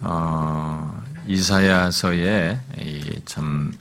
어, 이사야서의 참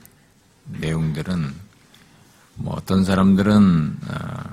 내용들은 뭐 어떤 사람들은 어,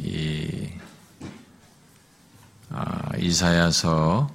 이 어, 이사야서의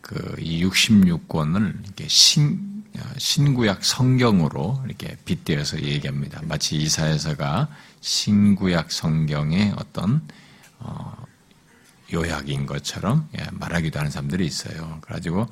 그 66권을 이렇게 신, 신구약 성경으로 이렇게 빗대어서 얘기합니다. 마치 이사야서가 신구약 성경의 어떤 어, 요약인 것처럼 예, 말하기도 하는 사람들이 있어요. 그래가지고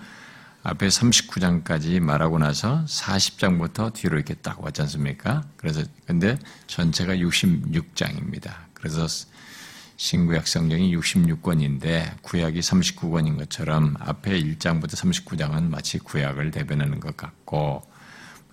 앞에 39장까지 말하고 나서 40장부터 뒤로 이렇게 딱 왔지 않습니까? 그래서 근데 전체가 66장입니다. 그래서 신구약 성경이 66권인데 구약이 39권인 것처럼 앞에 1장부터 39장은 마치 구약을 대변하는 것 같고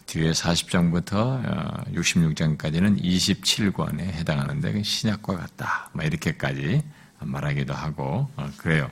뒤에 40장부터 66장까지는 어, 27권에 해당하는데 신약과 같다. 뭐 이렇게까지 말하기도 하고 어, 그래요.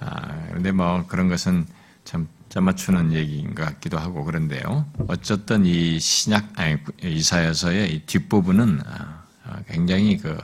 아, 근데 뭐 그런 것은 참 짜맞추는 얘기인 것 같기도 하고 그런데요. 어쨌든 이 신약 아니 이사야서의 이 뒷부분은 아, 아, 굉장히 그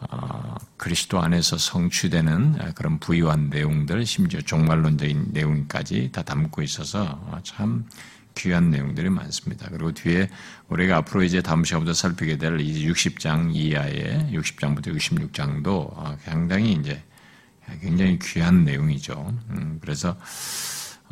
어, 그리스도 안에서 성취되는 그런 부유한 내용들, 심지어 종말론적인 내용까지 다 담고 있어서 참 귀한 내용들이 많습니다. 그리고 뒤에 우리가 앞으로 이제 다음 시간부터 살피게 될 60장 이하의 60장부터 66장도 상당히 이제 굉장히 귀한 내용이죠. 음, 그래서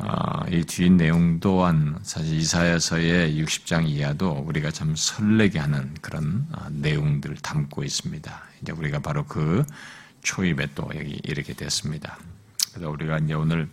아, 이뒤 내용 또한 사실 이사야서의 60장 이하도 우리가 참 설레게 하는 그런 아, 내용들을 담고 있습니다. 이제 우리가 바로 그 초입에 또 여기 이렇게 됐습니다. 그래서 우리가 이제 오늘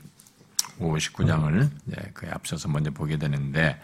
59장을 그 앞서서 먼저 보게 되는데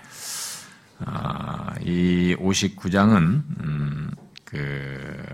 아, 이 59장은 음, 그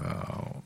어,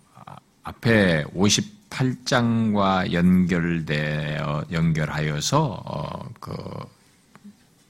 앞에 58장과 연결되어 연결하여서 어, 그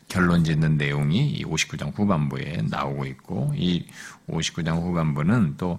결론 짓는 내용이 이 59장 후반부에 나오고 있고 이 59장 후반부는 또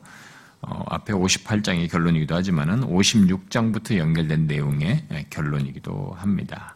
어, 앞에 58장이 결론이기도 하지만은 56장부터 연결된 내용의 결론이기도 합니다.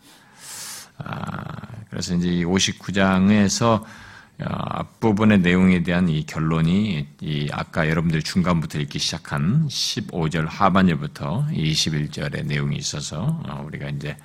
아, 그래서 이제 59장에서 어, 앞부분의 내용에 대한 이 결론이 이 아까 여러분들 중간부터 읽기 시작한 15절 하반절부터 21절의 내용이 있어서 어, 우리가 이제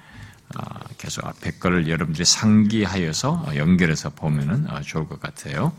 어, 계속 앞에 거를 여러분들이 상기하여서 연결해서 보면은 좋을 것 같아요.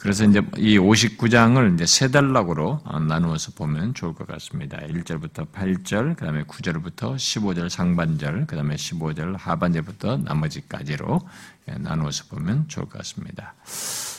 그래서 이제 이 59장을 이제 세 단락으로 나누어서 보면 좋을 것 같습니다. 1절부터 8절, 그 다음에 9절부터 15절 상반절, 그 다음에 15절 하반절부터 나머지까지로 예, 나누어서 보면 좋을 것 같습니다.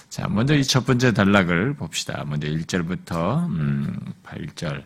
자, 먼저 이 첫 번째 단락을 봅시다. 먼저 1절부터 8절.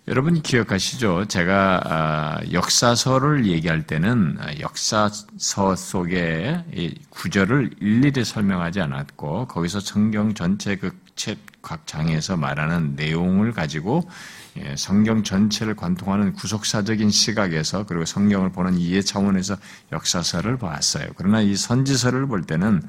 음, 여러분 기억하시죠? 제가 아, 역사서를 얘기할 때는 아, 역사서 속에 구절을 일일이 설명하지 않았고 거기서 성경 전체 그각 장에서 말하는 내용을 가지고 예, 성경 전체를 관통하는 구속사적인 시각에서 그리고 성경을 보는 이해 차원에서 역사서를 봤어요. 그러나 이 선지서를 볼 때는 아,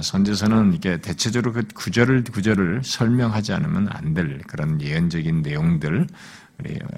선지서는 이게 대체적으로 그 구절을 구절을 설명하지 않으면 안 될 그런 예언적인 내용들,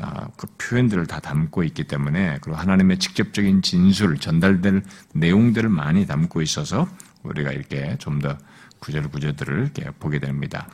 아, 그 표현들을 다 담고 있기 때문에 그리고 하나님의 직접적인 진술 전달될 내용들을 많이 담고 있어서 우리가 이렇게 좀 더 구절 구절들을 이렇게 보게 됩니다.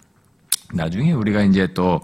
나중에 우리가 이제 또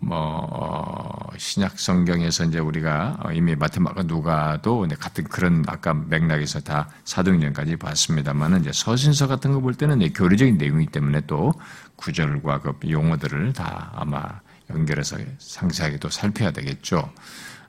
뭐 어, 신약 성경에서 이제 우리가 이미 마테마가 누가도 같은 그런 아까 맥락에서 다 사도행전까지 봤습니다만은 이제 서신서 같은 거 볼 때는 교리적인 내용이기 때문에 또 구절과 그 용어들을 다 아마 연결해서 상세하게 또 살펴야 되겠죠.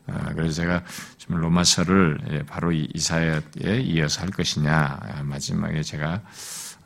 아, 그래서 제가 지금 로마서를 바로 이사야에 이어서 할 것이냐 마지막에 제가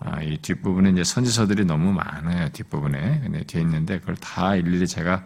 아, 이 뒷부분에 이제 선지서들이 너무 많아요. 뒷부분에. 근데 뒤에 있는데 그걸 다 일일이 제가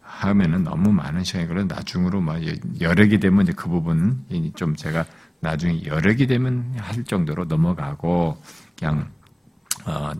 하면은 너무 많은 시간이 걸려 나중으로 막 여러 개 되면 이제 그 부분 좀 제가 나중에 개 되면 할 정도로 넘어가고 그냥 어,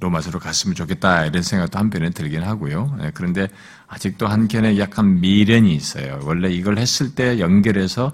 로마서로 갔으면 좋겠다 이런 생각도 한편에 들긴 하고요. 네, 그런데 아직도 한켠에 약간 미련이 있어요. 원래 이걸 했을 때 연결해서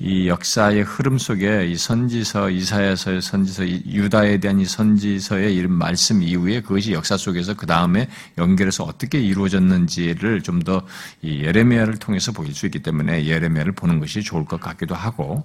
이 역사의 흐름 속에 이 선지서, 이사야서의 선지서, 유다에 대한 이 선지서의 이런 말씀 이후에 그것이 역사 속에서 그 다음에 연결해서 어떻게 이루어졌는지를 좀 더 예레미야를 통해서 보일 수 있기 때문에 예레미야를 보는 것이 좋을 것 같기도 하고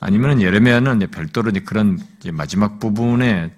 아니면 예레미야는 별도로 그런 마지막 부분에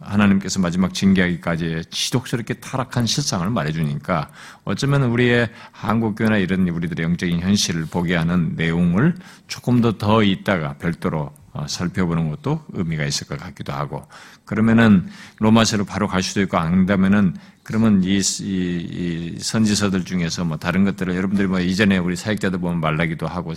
하나님께서 마지막 징계하기까지 지독스럽게 타락한 실상을 말해주니까 어쩌면 우리의 한국교나 이런 우리들의 영적인 현실을 보게 하는 내용을 조금 더 더 있다가 별도로 어, 살펴보는 것도 의미가 있을 것 같기도 하고. 그러면은 로마서로 바로 갈 수도 있고 안다면은 그러면 이, 이, 이, 선지서들 중에서 뭐 다른 것들을 여러분들이 뭐 이전에 우리 사역자들 보면 말라기도 하고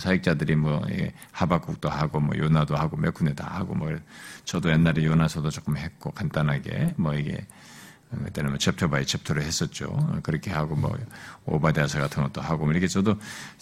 사역자들이 뭐 하박국도 하고 뭐 요나도 하고 몇 군데 다 하고 뭐 저도 옛날에 요나서도 조금 했고 간단하게 뭐 이게 그때는 뭐 chapter by chapter로 했었죠. 그렇게 하고 뭐 오바데아서 같은 것도 하고 뭐 이렇게 저도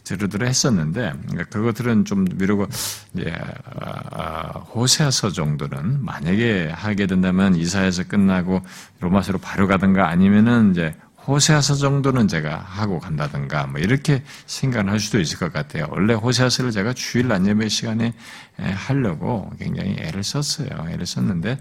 두루두루 했었는데 그러니까 그것들은 좀 미루고 이제 아, 아, 호세아서 정도는 만약에 하게 된다면 이사에서 끝나고 로마서로 바로 가든가 아니면은 이제 호세아서 정도는 제가 하고 간다든가 뭐 이렇게 생각을 할 수도 있을 것 같아요. 원래 호세아서를 제가 주일 낮예배 시간에 하려고 굉장히 애를 썼어요. 애를 썼는데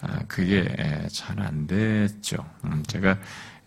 아, 그게 잘 안 됐죠. 음, 제가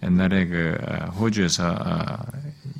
옛날에 그 호주에서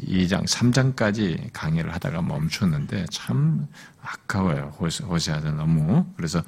2장, 어, 3장까지 강의를 하다가 멈췄는데 참 아까워요. 호세아서 너무. 그래서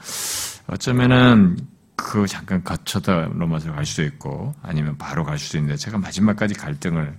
어쩌면은 그 잠깐 거쳐다 로마서 갈 수도 있고 아니면 바로 갈 수도 있는데 제가 마지막까지 갈등을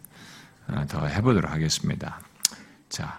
어, 더 해보도록 하겠습니다. 자,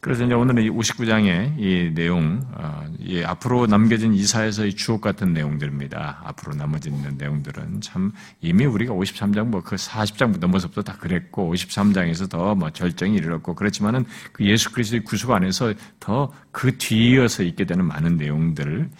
그래서 이제 오늘은 이 59장의 이 내용, 어, 이 앞으로 남겨진 이사에서 의 주옥 같은 내용들입니다. 앞으로 남아진 있는 내용들은 참 이미 우리가 53장 뭐 그 40장 넘어서부터 다 그랬고 53장에서 더 뭐 절정이 이르렀고 그렇지만은 그 예수 그리스도의 구속 안에서 더 그 뒤이어서 있게 되는 많은 내용들을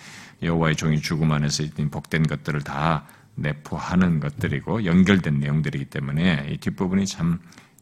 여호와의 종이 죽음 안에서 있는 복된 것들을 다 내포하는 것들이고 연결된 내용들이기 때문에 이 뒷부분이 참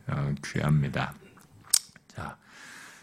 어, 귀합니다. 자,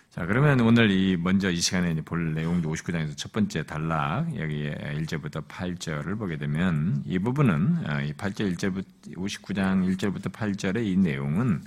자 그러면 오늘 이 먼저 이 시간에 볼 내용도 59장에서 첫 번째 단락 여기에 1절부터 8절을 보게 되면 이 부분은 어, 이 8절 1절부터 59장 1절부터 8절의 이 내용은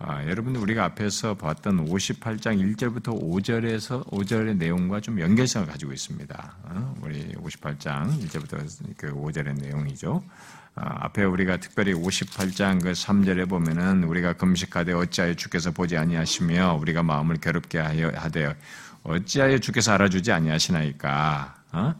아, 여러분들 우리가 앞에서 봤던 58장 1절부터 5절에서 5절의 내용과 좀 연결성을 가지고 있습니다. 어? 우리 58장 1절부터 그 5절의 내용이죠. 아, 앞에 우리가 특별히 58장 그 3절에 보면은 우리가 금식하되 어찌하여 주께서 보지 아니하시며 우리가 마음을 괴롭게 하여 하되 어찌하여 주께서 알아주지 아니하시나이까 어?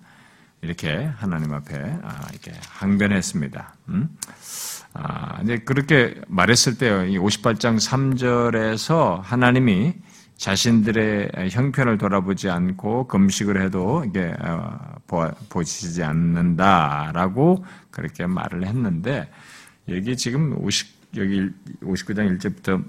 이렇게 하나님 앞에 아, 이렇게 항변했습니다. 음? 아, 이제 그렇게 말했을 때, 이 58장 3절에서 하나님이 자신들의 형편을 돌아보지 않고 금식을 해도 이게 어, 보시지 않는다라고 그렇게 말을 했는데 여기 지금 50 여기 59장 1절부터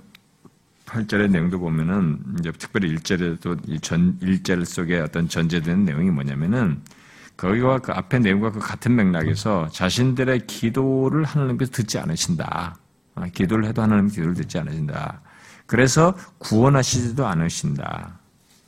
8절의 내용도 보면은 이제 특별히 1절에도 이 전 1절 속에 어떤 전제되는 내용이 뭐냐면은 거기와 그 앞에 내용과 그 같은 맥락에서 자신들의 기도를 하나님께서 듣지 않으신다. 아, 기도를 해도 하나님 기도를 듣지 않으신다. 그래서 구원하시지도 않으신다.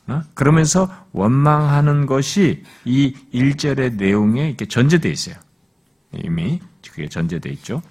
어? 그러면서 원망하는 것이 이 1절의 내용에 이렇게 전제되어 있어요. 이미 그게 전제되어 있죠.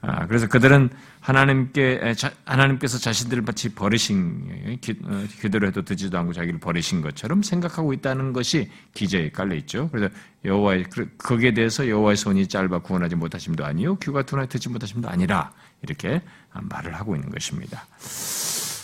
아, 그래서 그들은 하나님께 하나님께서 자신들을 마치 버리신 어, 기대로 해도 듣지도 않고 자기를 버리신 것처럼 생각하고 있다는 것이 기저에 깔려 있죠. 그래서 여호와의 그, 거기에 대해서 여호와의 손이 짧아 구원하지 못하심도 아니요 귀가 둔하 듣지 못하심도 아니라 이렇게 말을 하고 있는 것입니다.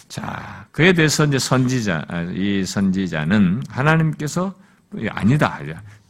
자, 그에 대해서 이제 선지자 아, 이 선지자는 하나님께서 아니다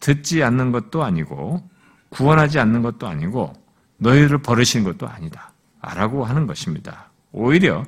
듣지 않는 것도 아니고 구원하지 않는 것도 아니고 너희를 버리신 것도 아니다. 라고 하는 것입니다. 오히려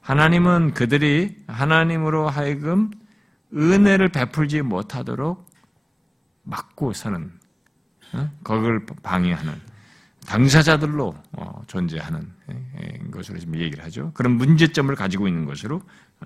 하나님은 그들이 하나님으로 하여금 은혜를 베풀지 못하도록 막고 서는, 어? 그걸 방해하는 당사자들로 어, 존재하는 것으로 지금 얘기를 하죠. 그런 문제점을 가지고 있는 것으로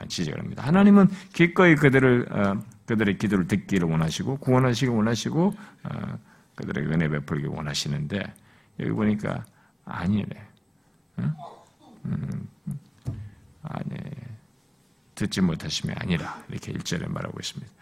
지적을 합니다. 하나님은 기꺼이 그들을 어, 그들의 기도를 듣기를 원하시고 구원하시기 원하시고 그들에게 은혜 베풀기 원하시는데 여기 보니까 아니래. 응? 음, 아니, 듣지 못하심이 아니라 이렇게 일절에 말하고 있습니다.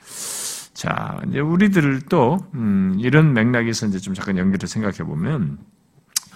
자, 이제 우리들도 음, 이런 맥락에서 이제 좀 잠깐 연결을 생각해 보면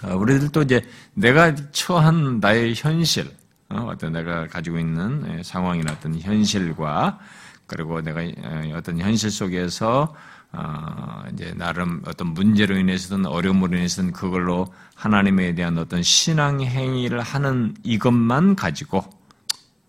어, 우리들도 이제 내가 처한 나의 현실, 어, 떤 내가 가지고 있는 예, 상황이나 어떤 현실과 그리고 내가 어, 어떤 현실 속에서 어, 이제 나름 어떤 문제로 인해서든 어려움으로 인해서든 그걸로 하나님에 대한 어떤 신앙 행위를 하는 이것만 가지고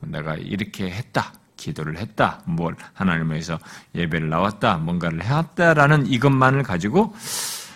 내가 이렇게 했다. 기도를 했다. 뭘 하나님에서 예배를 나왔다. 뭔가를 해왔다라는 이것만을 가지고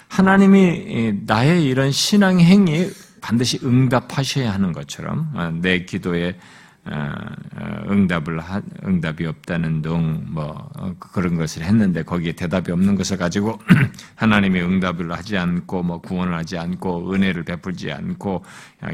하나님이 나의 이런 신앙 행위에 반드시 응답하셔야 하는 것처럼 어, 내 기도에 응답을 응답이 없다는 둥 뭐 그런 것을 했는데 거기에 대답이 없는 것을 가지고 하나님이 응답을 하지 않고 뭐 구원을 하지 않고 은혜를 베풀지 않고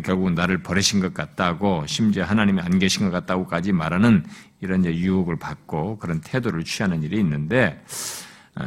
결국 나를 버리신 것 같다고 심지어 하나님이 안 계신 것 같다고까지 말하는 이런 유혹을 받고 그런 태도를 취하는 일이 있는데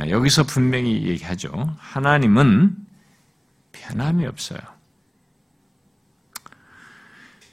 여기서 분명히 얘기하죠. 하나님은 변함이 없어요.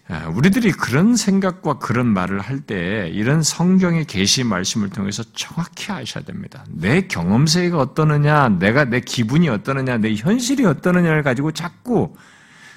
아, 우리들이 그런 생각과 그런 말을 할 때 이런 성경의 계시 말씀을 통해서 정확히 아셔야 됩니다. 내 경험세가 어떠느냐, 내가 내 기분이 어떠느냐, 내 현실이 어떠느냐를 가지고 자꾸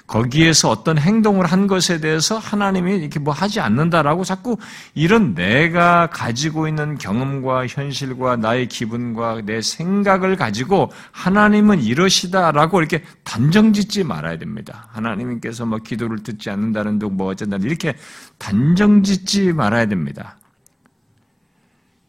거기에서 어떤 행동을 한 것에 대해서 하나님이 이렇게 뭐 하지 않는다라고 자꾸 이런 내가 가지고 있는 경험과 현실과 나의 기분과 내 생각을 가지고 하나님은 이러시다라고 이렇게 단정 짓지 말아야 됩니다. 하나님께서 뭐 기도를 듣지 않는다는 둥뭐 어쩐다 이렇게 단정 짓지 말아야 됩니다.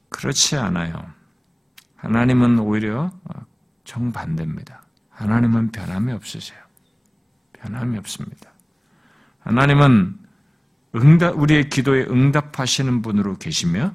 그렇지 않아요. 하나님은 오히려 정반대입니다. 하나님은 변함이 없으세요. 변함이 없습니다. 하나님은 응답, 우리의 기도에 응답하시는 분으로 계시며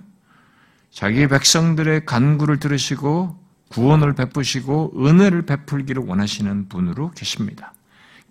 자기 백성들의 간구를 들으시고 구원을 베푸시고 은혜를 베풀기를 원하시는 분으로 계십니다.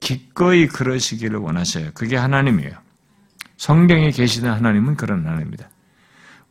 기꺼이 그러시기를 원하셔요. 그게 하나님이에요. 성경에 계시는 하나님은 그런 하나님입니다.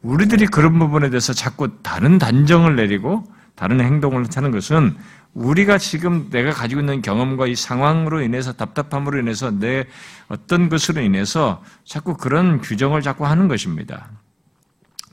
우리들이 그런 부분에 대해서 자꾸 다른 단정을 내리고 다른 행동을 하는 것은 우리가 지금 내가 가지고 있는 경험과 이 상황으로 인해서 답답함으로 인해서 내 어떤 것으로 인해서 자꾸 그런 규정을 자꾸 하는 것입니다.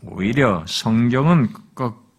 오히려 성경은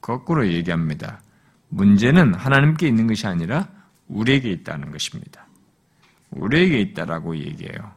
거꾸로 얘기합니다. 문제는 하나님께 있는 것이 아니라 우리에게 있다는 것입니다. 우리에게 있다라고 얘기해요.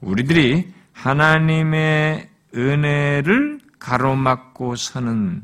우리들이 하나님의 은혜를 가로막고 서는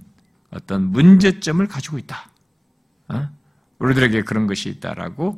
어떤 문제점을 가지고 있다. 어? 우리들에게 그런 것이 있다라고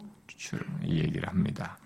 얘기를 합니다.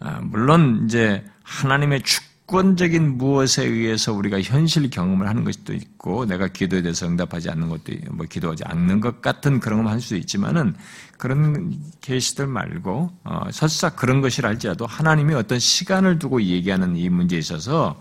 아, 물론 이제 하나님의 주권적인 무엇에 의해서 우리가 현실 경험을 하는 것도 있고 내가 기도에 대해서 응답하지 않는 것도 뭐 기도하지 않는 것 같은 그런 걸 할 수도 있지만은 그런 계시들 말고 어, 설사 그런 것이라 할지라도 하나님이 어떤 시간을 두고 얘기하는 이 문제에 있어서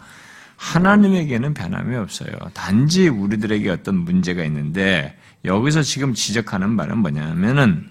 하나님에게는 변함이 없어요. 단지 우리들에게 어떤 문제가 있는데 여기서 지금 지적하는 말은 뭐냐면은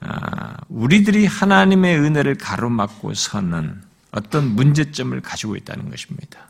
아, 우리들이 하나님의 은혜를 가로막고 서는 어떤 문제점을 가지고 있다는 것입니다.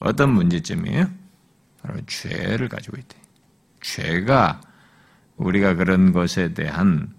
어떤 문제점이에요? 바로 죄를 가지고 있다. 죄가 우리가 그런 것에 대한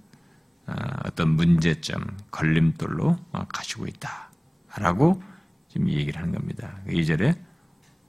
아, 어떤 문제점, 걸림돌로 가지고 있다라고 지금 얘기를 하는 겁니다. 2절에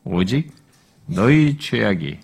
오직 너희 죄악이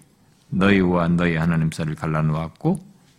너희와 너희 하나님 사를 갈라놓았고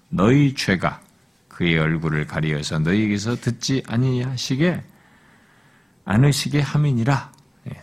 너희 죄가 그의 얼굴을 가리어서 너희에게서 듣지 아니하시게 않으시게 함이니라. 예.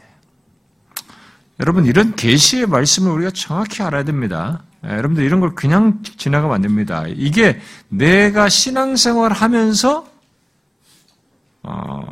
여러분 이런 계시의 말씀을 우리가 정확히 알아야 됩니다. 예, 여러분들 이런 걸 그냥 지나가면 안 됩니다. 이게 내가 신앙생활 하면서 어,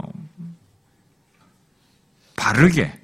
바르게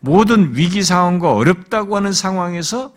모든 위기 상황과 어렵다고 하는 상황에서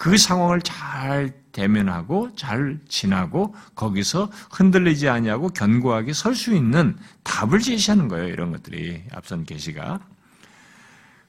그 상황을 잘 대면하고 잘 지나고 거기서 흔들리지 아니하고 견고하게 설 수 있는 답을 제시하는 거예요. 이런 것들이 앞선 계시가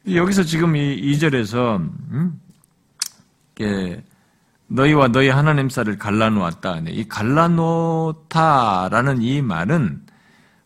여기서 지금 이 2절에서 음, 너희와 너희 하나님 쌀을 갈라놓았다. 이 갈라놓다라는 이 말은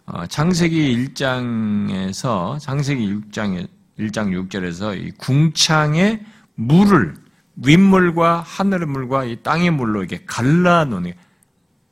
어, 창세기 1장에서 창세기 6장에 1장 6절에서 이 궁창의 물을 윗물과 하늘의 물과 이 땅의 물로 이렇게 갈라놓는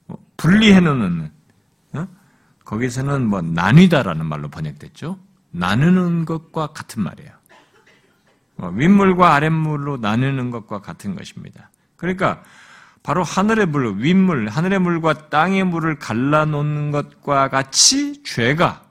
뭐 분리해 놓는 어? 거기서는 뭐 나뉘다라는 말로 번역됐죠. 나누는 것과 같은 말이에요. 어, 윗물과 아랫물로 나누는 것과 같은 것입니다. 그러니까 바로 하늘의 물, 윗물, 하늘의 물과 땅의 물을 갈라놓는 것과 같이 죄가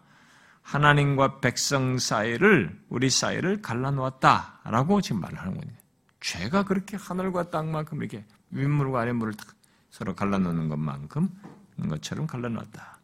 하나님과 백성 사이를 우리 사이를 갈라놓았다라고 지금 말을 하는 거예요. 죄가 그렇게 하늘과 땅만큼 이렇게 윗물과 아랫물을 서로 갈라놓는 것만큼 것처럼 갈라놨다.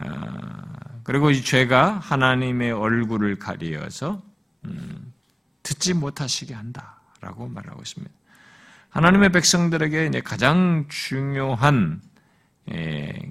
아, 그리고 이 죄가 하나님의 얼굴을 가리어서 음, 듣지 못하시게 한다라고 말하고 있습니다. 하나님의 백성들에게 가장 중요한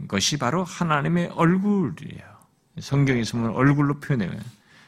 것이 바로 하나님의 얼굴이에요. 성경에서 보면 얼굴로 표현해요.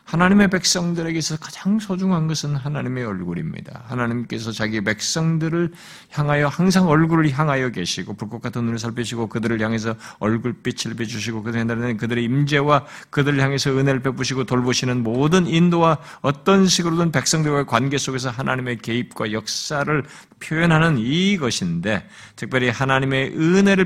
하나님의 백성들에게 서 가장 소중한 것은 하나님의 얼굴입니다. 하나님께서 자기 백성들을 향하여 항상 얼굴을 향하여 계시고 불꽃 같은 눈을 살피시고 그들을 향해서 얼굴빛을 비주시고 그들의 그들의 임재와 그들을 향해서 은혜를 베푸시고 돌보시는 모든 인도와 어떤 식으로든 백성들과의 관계 속에서 하나님의 개입과 역사를 표현하는 이것인데 특별히 하나님의 은혜를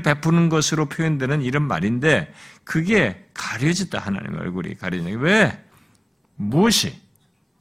베푸는 것으로 표현되는 이런 말인데 그게 가려졌다 하나님의 얼굴이 가려지는 왜? 무엇이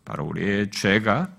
바로 우리의 죄가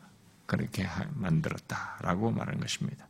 그렇게 만들었다라고 말하는 것입니다.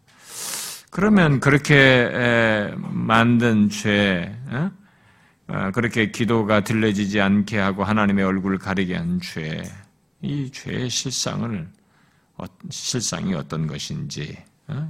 그러면 그렇게 만든 죄, 어? 어, 그렇게 기도가 들려지지 않게 하고 하나님의 얼굴을 가리게 한 죄, 이 죄의 실상을 어, 실상이 어떤 것인지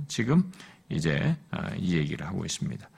지금 이제 이 얘기를 하고 있습니다.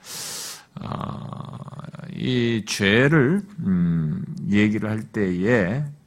이 죄를 음, 얘기를 할 때에 아,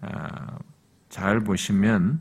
잘 보시면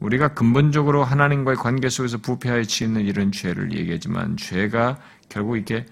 우리가 근본적으로 하나님과의 관계 속에서 부패하여 지는 이런 죄를 얘기하지만 죄가 결국 이렇게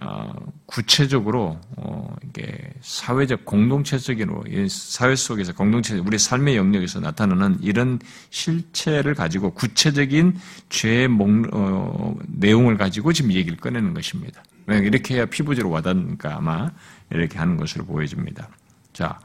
어, 구체적으로 어, 이게 사회적 공동체적으로 사회 속에서 공동체 우리 삶의 영역에서 나타나는 이런 실체를 가지고 구체적인 죄의 목, 어, 내용을 가지고 지금 얘기를 꺼내는 것입니다. 이렇게 해야 피부적으로 와닿으니까 아마 이렇게 하는 것으로 보여집니다. 자,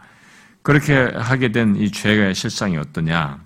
그렇게 하게 된 이 죄의 실상이 어떠냐?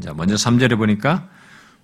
자, 먼저 3절에 보니까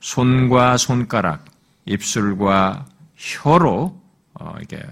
손과 손가락, 입술과 혀로 어, 이게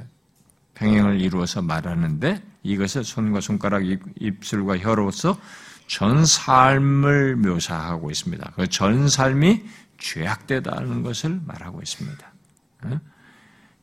병행을 이루어서 말하는데 이것을 손과 손가락, 입술과 혀로서 전 삶을 묘사하고 있습니다. 그 전 삶이 죄악되다는 것을 말하고 있습니다.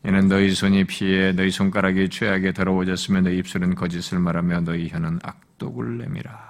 이는 너희 손이 피해 너희 손가락이 죄악에 더러워졌으며 너희 입술은 거짓을 말하며 너희 혀는 악 악독을 내밀라.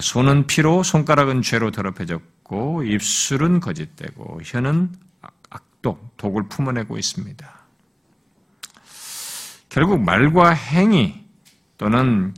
손은 피로, 손가락은 죄로 더럽혀졌고, 입술은 거짓되고, 혀는 악독, 독을 품어내고 있습니다. 결국 말과 행위 또는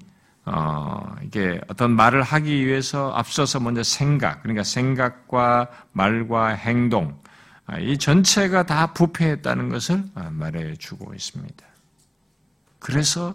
어, 이게 어떤 말을 하기 위해서 앞서서 먼저 생각, 그러니까 생각과 말과 행동, 아, 이 전체가 다 부패했다는 것을 말해 주고 있습니다. 그래서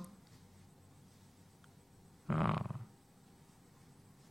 어,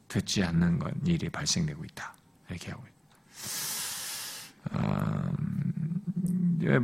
듣지 않는 건 일이 발생되고 있다. 이렇게 하고. 어,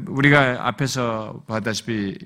우리가 앞에서 봤다시피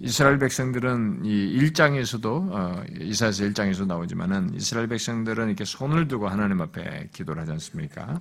이스라엘 백성들은 이 1장에서도 어, 이사에서 1장에서 나오지만은 이스라엘 백성들은 이렇게 손을 두고 하나님 앞에 기도를 하지 않습니까?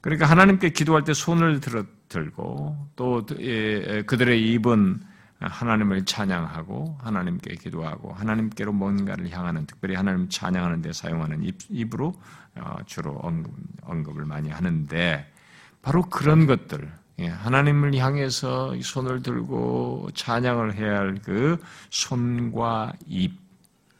그러니까 하나님께 기도할 때 손을 들고 또 예, 그들의 입은 하나님을 찬양하고 하나님께 기도하고 하나님께로 뭔가를 향하는 특별히 하나님 찬양하는 데 사용하는 입, 으로 어, 주로 언급, 언급 을 많이 하는데 바로 그런 것들 예, 하나님을 향해서 손을 들고 찬양을 해야 할 그 손과 입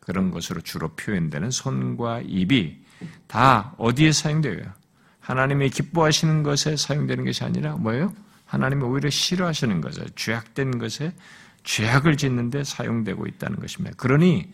그런 것으로 주로 표현되는 손과 입이 다 어디에 사용돼요? 하나님이 기뻐하시는 것에 사용되는 것이 아니라 뭐예요? 하나님이 오히려 싫어하시는 것을 죄악된 것에 죄악을 짓는데 사용되고 있다는 것입니다. 그러니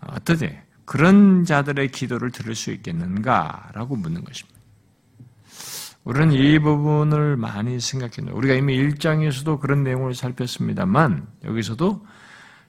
어떠지? 그런 자들의 기도를 들을 수 있겠는가라고 묻는 것입니다. 우리는 이 부분을 많이 생각했는데 우리가 이미 1장에서도 그런 내용을 살폈습니다만 여기서도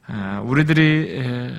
아, 우리들이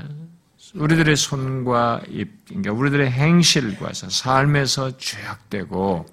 우리들의 손과 입, 그러니까 우리들의 행실과 삶에서 죄악되고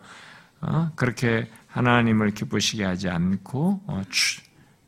어, 그렇게 하나님을 기쁘시게 하지 않고 어,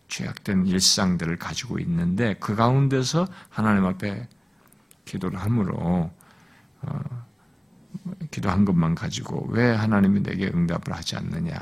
죄악된 일상들을 가지고 있는데 그 가운데서 하나님 앞에 기도를 함으로 어, 기도한 것만 가지고 왜 하나님이 내게 응답을 하지 않느냐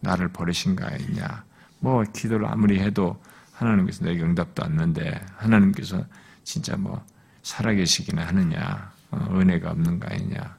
나를 버리신 거 아니냐 뭐 기도를 아무리 해도 하나님께서 내게 응답도 않는데 하나님께서 진짜 뭐 살아계시기나 하느냐 어, 은혜가 없는 거 아니냐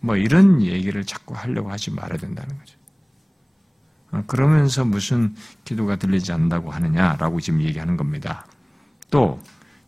뭐 이런 얘기를 자꾸 하려고 하지 말아야 된다는 거죠. 어, 그러면서 무슨 기도가 들리지 않는다고 하느냐라고 지금 얘기하는 겁니다. 또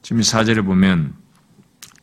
지금 사절에 보면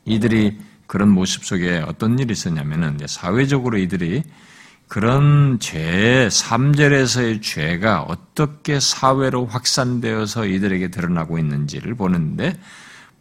이들이 그런 모습 속에 어떤 일이 있었냐면은 사회적으로 이들이 그런 죄, 3절에서의 죄가 어떻게 사회로 확산되어서 이들에게 드러나고 있는지를 보는데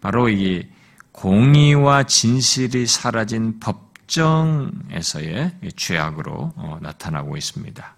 바로 이 공의와 진실이 사라진 법정에서의 죄악으로 어, 나타나고 있습니다.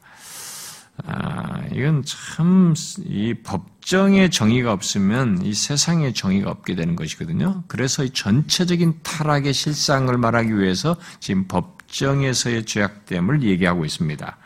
아, 이건 참, 이 법정의 정의가 없으면 이 세상의 정의가 없게 되는 것이거든요. 그래서 이 전체적인 타락의 실상을 말하기 위해서 지금 법정에서의 죄악됨을 얘기하고 있습니다.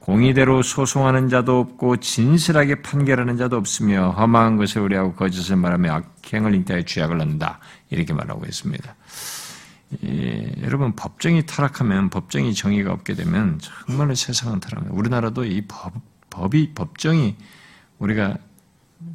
공의대로 소송하는 자도 없고 진실하게 판결하는 자도 없으며 험한 것을 우려하고 거짓을 말하며 악행을 잉태하여 죄악을 낳는다. 이렇게 말하고 있습니다. 예, 여러분 법정이 타락하면 법정이 정의가 없게 되면 정말로 세상은 타락합니다. 우리나라도 이 법, 법이 법정이 우리가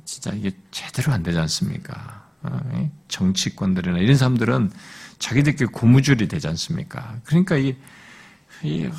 진짜 이게 제대로 안 되지 않습니까? 어, 정치권들이나 이런 사람들은 자기들끼리 고무줄이 되지 않습니까? 그러니까 이게, 이게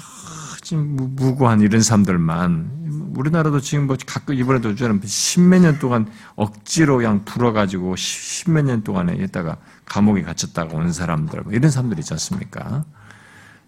지금 무고한 이런 사람들만 우리나라도 지금 뭐 가끔 이번에도 저는 십몇 년 동안 억지로 그냥 불어가지고 십몇 년 동안에 있다가 감옥에 갇혔다가 온 사람들 뭐 이런 사람들 있지 않습니까?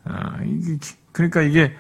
아, 이게, 그러니까 이게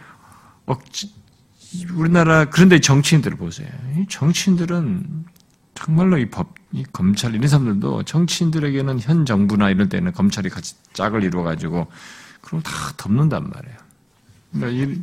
억지 우리나라 그런데 정치인들을 보세요. 이 정치인들은 정말로 이 법, 이 검찰 이런 사람들도 정치인들에게는 현 정부나 이런 때는 검찰이 같이 짝을 이루어가지고 그럼 다 덮는단 말이에요. 그러니까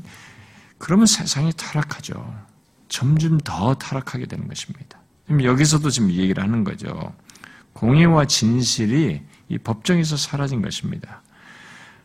그러면 세상이 타락하죠. 점점 더 타락하게 되는 것입니다. 여기서도 지금 얘기를 하는 거죠. 공의와 진실이 이 법정에서 사라진 것입니다.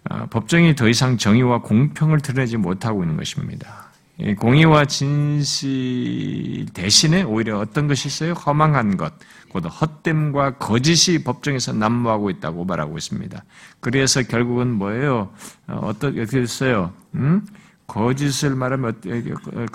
아, 법정이 더 이상 정의와 공평을 드러내지 못하고 있는 것입니다. 공의와 진실 대신에 오히려 어떤 것이 있어요? 허망한 것, 곧 헛됨과 거짓이 법정에서 난무하고 있다고 말하고 있습니다. 그래서 결국은 뭐예요? 어, 어떻게 됐어요? 음? 거짓을 말하면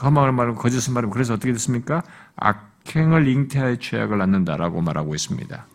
허망을 말하면 거짓을 말하면 그래서 어떻게 됐습니까? 악행을 잉태하여 죄악을 낳는다라고 말하고 있습니다.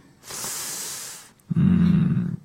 음,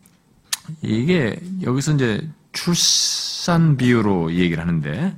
이게 여기서 이제 출산 비유로 얘기를 하는데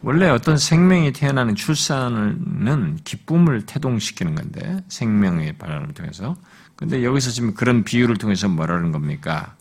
원래 어떤 생명이 태어나는 출산은 기쁨을 태동시키는 건데 생명의 발현을 통해서 근데 여기서 지금 그런 비유를 통해서 뭐라는 겁니까?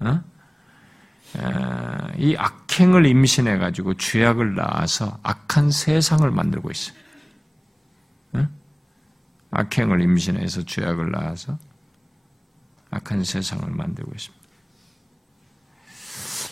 어? 이 악행을 임신해 가지고 죄악을 낳아서 악한 세상을 만들고 있어요. 어? 악행을 임신해서 죄악을 낳아서 악한 세상을 만들고 있습니다.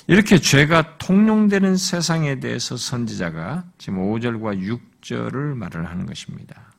이렇게 죄가 통용되는 세상에 대해서 선지자가 지금 5절과 6절을 말을 하는 것입니다.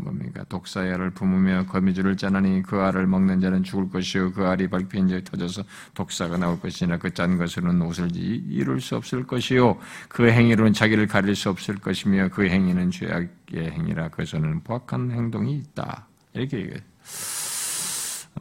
뭡니까? 독사야를 품으며 거미줄을 짜나니 그 알을 먹는 자는 죽을 것이요 그 알이 자 터져서 독사가 나올 것이나 그 짠 것으로는 옷을 이룰 수 없을 것이요 그 행위로는 자기를 가릴 수 없을 것이며 그 행위는 죄악의 행위라 그것은 포악한 행동이 있다. 이렇게 얘기해요.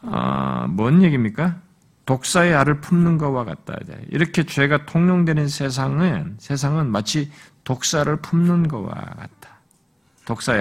아, 뭔 얘기입니까? 독사의 알을 품는 것과 같다. 이렇게 죄가 통용되는 세상은 세상은 마치 독사를 품는 것과 같다.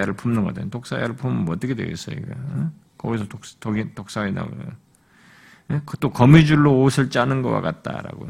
알을 품는. 독사의 알을 품으면 뭐 어떻게 되겠어요? 이거? 거기서 독, 독이, 독사가 나오고 또 거미줄로 옷을 짜는 것과 같다라고.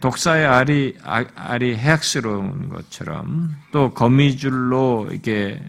독사의 알이 알이 해악스러운 것처럼 또 거미줄로 이렇게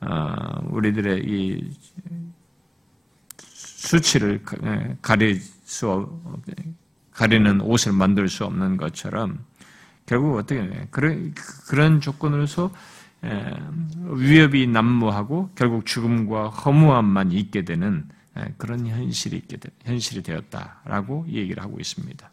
어, 우리들의 이 수치를 예, 가릴 수 가리는 옷을 만들 수 없는 것처럼 결국 어떻게 그런 그런 조건으로서 예, 위협이 난무하고 결국 죽음과 허무함만 있게 되는 예, 그런 현실이 있게 되, 현실이 되었다라고 얘기를 하고 있습니다.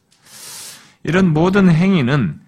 이런 모든 행위는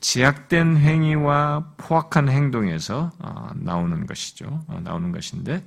제약된 행위와 포악한 행동에서 어, 나오는 것이죠. 어, 나오는 것인데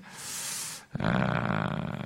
아,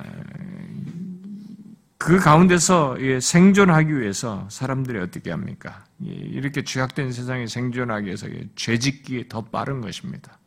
그 가운데서 생존하기 위해서 사람들이 어떻게 합니까? 이렇게 죄악된 세상에 생존하기 위해서 죄짓기에 더 빠른 것입니다.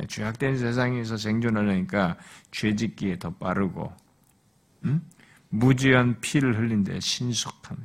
예, 죄악된 세상에서 생존하려니까 죄짓기에 더 빠르고 음? 무지한 피를 흘린데 신속함.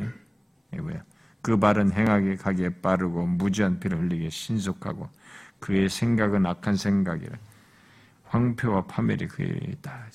예? 뭐야? 그 발은 행하게 가기에 빠르고 무지한 피를 흘리기에 신속하고 그의 생각은 악한 생각이라. 황폐와 파멸이 그에 있다.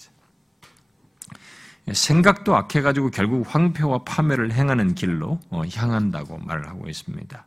생각도 악해가지고 결국 황폐와 파멸을 행하는 길로 어, 향한다고 말을 하고 있습니다.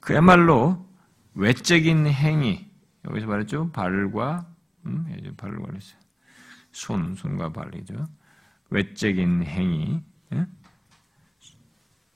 그야말로 외적인 행위, 여기서 말했죠? 발과, 음, 발을 말했어요. 손, 손과 발이죠. 외적인 행위, 예?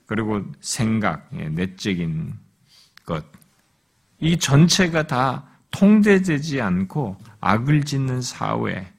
그리고 생각, 예, 내적인 것. 이 전체가 다 통제되지 않고 악을 짓는 사회,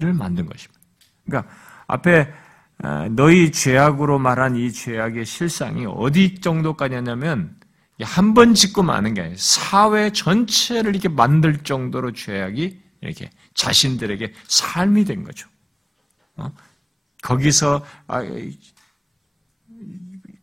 만든 것입니다. 그러니까 앞에 어, 너희 죄악으로 말한 이 죄악의 실상이 어디 정도까지냐면 한 번 짓고 마는 게 아니라 사회 전체를 이렇게 만들 정도로 죄악이 이렇게 자신들에게 삶이 된 거죠. 어? 거기서 아,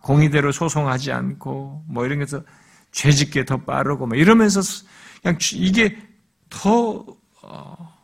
공의대로 소송하지 않고 뭐 이런 게서 죄짓게 더 빠르고 뭐 이러면서 그냥 이게 더 어,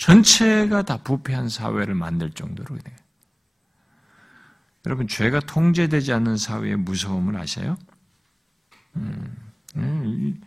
전체가 다 부패한 사회를 만들 정도로 돼요. 여러분 죄가 통제되지 않는 사회의 무서움을 아셔요? 음, 음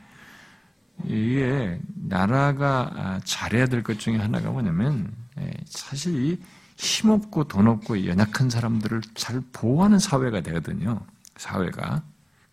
이게 나라가 아, 잘해야 될 것 중에 하나가 뭐냐면 예, 사실 힘없고 돈 없고 연약한 사람들을 잘 보호하는 사회가 되거든요. 사회가.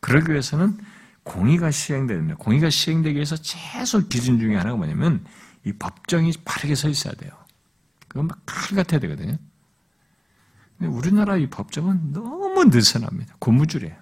그러기 위해서는 공의가 시행되는 공의가 시행되기 위해서 최소 기준 중에 하나가 뭐냐면 이 법정이 바르게 서 있어야 돼요. 그건 막 칼 같아야 되거든요. 근데 우리나라 이 법정은 너무 느슨합니다. 고무줄이에요.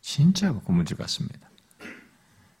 진짜 고무줄 같습니다.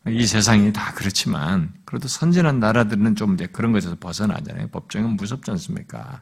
이 세상이 다 그렇지만 그래도 선진한 나라들은 좀 이제 그런 것에서 벗어나잖아요. 법정은 무섭지 않습니까?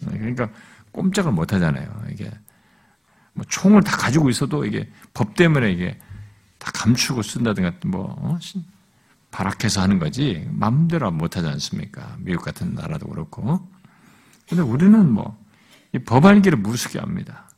그러니까 꼼짝을 못 하잖아요. 이게 뭐 총을 다 가지고 있어도 이게 법 때문에 이게 다 감추고 쓴다든가 뭐 어? 발악해서 하는 거지 마음대로 못 하지 않습니까? 미국 같은 나라도 그렇고. 근데 우리는 뭐이 법알기를 무섭게 합니다.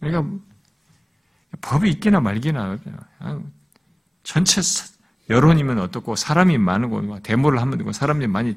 그러니까 법이 있기나 말기나 전체 여론이면 어떻고 사람이 많고 뭐 데모를 하면 되고 사람이 많이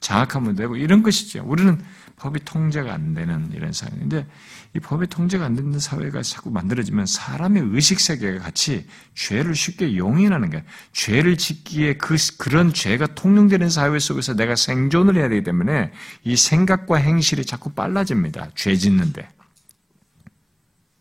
장악하면 되고 이런 것이죠. 우리는 법이 통제가 안 되는 이런 상황인데 이 법이 통제가 안 되는 사회가 자꾸 만들어지면 사람의 의식 세계가 같이 죄를 쉽게 용인하는 거야. 죄를 짓기에 그 그런 죄가 통용되는 사회 속에서 내가 생존을 해야 되기 때문에 이 생각과 행실이 자꾸 빨라집니다. 죄 짓는데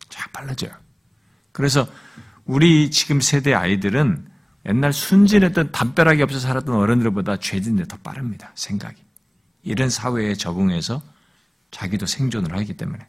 자 빨라져요. 그래서 우리 지금 세대 아이들은 옛날 순진했던 담벼락이 없어 살았던 어른들보다 죄 짓는 데 더 빠릅니다. 생각이. 이런 사회에 적응해서 자기도 생존을 하기 때문에.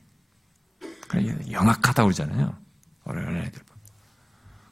영악하다고 그러잖아요. 어린 애들.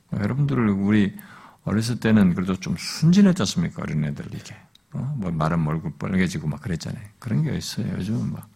뭐 여러분들을 우리 어렸을 때는 그래도 좀 순진했지 않습니까? 어린 애들 이렇게. 어? 뭐 말은 얼굴 빨개지고 막 그랬잖아요. 그런 게 있어요. 요즘은 막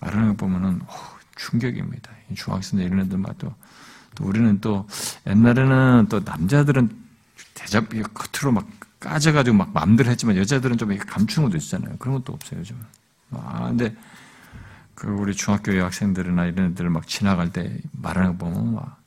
말하는 거 보면은 오, 충격입니다. 중학생들 이런 애들 막 또, 또 우리는 또 옛날에는 또 남자들은 대접 겉으로 막 까져가지고 막 마음대로 했지만 여자들은 좀 감추는 것도 있잖아요. 그런 것도 없어요, 요즘은. 아, 근데 그 우리 중학교 여학생들이나 이런 애들 막 지나갈 때 말하는 거 보면 막,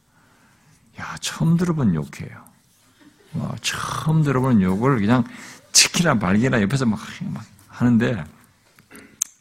야, 처음 들어본 욕해요. 와, 처음 들어본 욕을 그냥 치키나 말기나 옆에서 막, 막 하는데,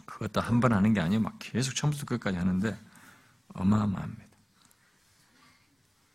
그것도 한 번 하는 게 아니고 막 계속 처음부터 끝까지 하는데, 어마어마합니다.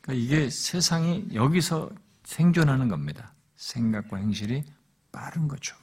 그러니까 이게 세상이 여기서 생존하는 겁니다. 생각과 행실이 빠른 거죠.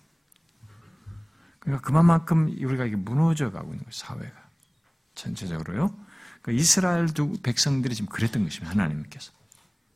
그러니까 그만큼 우리가 이게 무너져 가고 있는 거예요, 사회가. 전체적으로요. 그러니까 이스라엘 두 백성들이 지금 그랬던 것입니다, 하나님께서.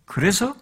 그래서,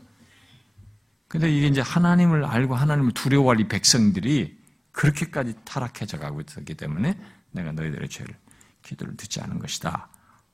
근데 이게 이제 하나님을 알고 하나님을 두려워할 이 백성들이 그렇게까지 타락해져 가고 있었기 때문에 내가 너희들의 죄를, 기도를 듣지 않은 것이다.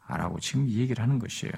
라고 지금 얘기를 하는 것이에요.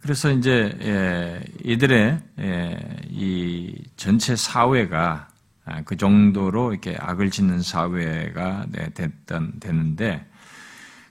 그래서 이제 예, 이들의 예, 이 전체 사회가 아, 그 정도로 이렇게 악을 짓는 사회가 네, 됐던 됐는데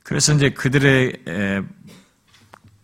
그래서 이제 그들의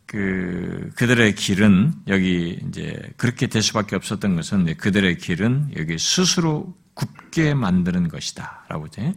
그 그들의 길은 여기 이제 그렇게 될 수밖에 없었던 것은 그들의 길은 여기 스스로 굽게 만드는 것이다라고 이제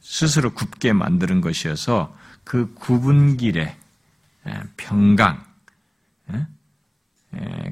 스스로 굽게 만드는 것이어서 그 굽은 길에 평강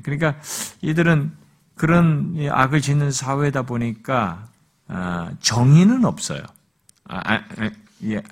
그러니까 이들은 그런 악을 짓는 사회다 보니까 아, 정의는 없어요. 아, 아, 예,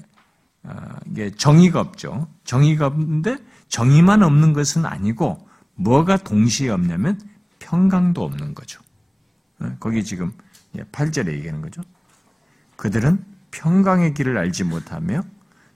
이게 정의가 없죠. 정의가 없는데 정의만 없는 것은 아니고 뭐가 동시에 없냐면 평강도 없는 거죠. 거기 지금 8절에 얘기하는 거죠. 그들은 평강의 길을 알지 못하며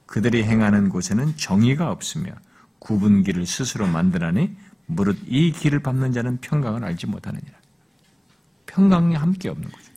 그들이 행하는 곳에는 정의가 없으며 구분 길을 스스로 만들하니 무릇 이 길을 밟는 자는 평강을 알지 못하느니라. 평강이 함께 없는 거죠.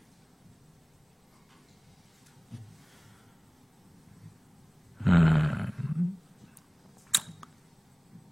음.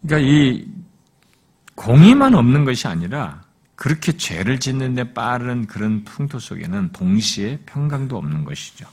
그러니까 이 공의만 없는 것이 아니라 그렇게 죄를 짓는데 빠른 그런 풍토 속에는 동시에 평강도 없는 것이죠.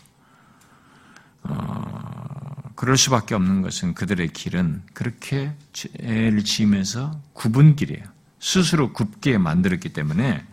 어, 그럴 수밖에 없는 것은 그들의 길은 그렇게 죄를 지으면서 굽은 길이에요. 스스로 굽게 만들었기 때문에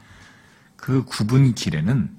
그 굽은 길에는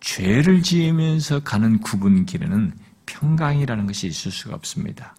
죄를 지으면서 가는 굽은 길에는 평강이라는 것이 있을 수가 없습니다.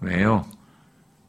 왜요?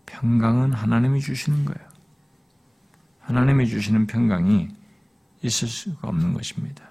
평강은 하나님이 주시는 거예요. 하나님이 주시는 평강이 있을 수가 없는 것입니다.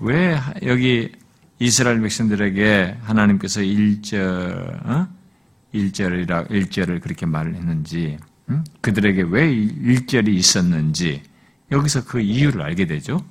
왜 여기 이스라엘 백성들에게 하나님께서 1절, 어? 1절이라, 1절을 그렇게 말을 했는지, 응? 그들에게 왜 1절이 있었는지, 여기서 그 이유를 알게 되죠.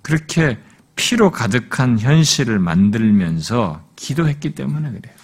그렇게 피로 가득한 현실을 만들면서 기도했기 때문에 그래요.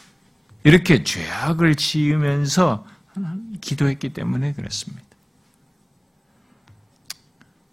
이렇게 죄악을 지으면서 기도했기 때문에 그렇습니다.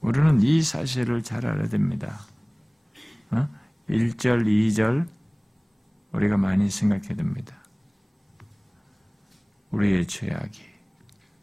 우리는 이 사실을 잘 알아야 됩니다. 1절, 어? 2절 우리가 많이 생각해야 됩니다. 우리의 죄악이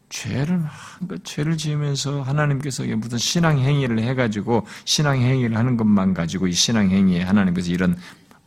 죄를 한것 죄를 지으면서 하나님께서 무슨 신앙 행위를 해가지고 신앙 행위를 하는 것만 가지고 이 신앙 행위에 하나님께서 이런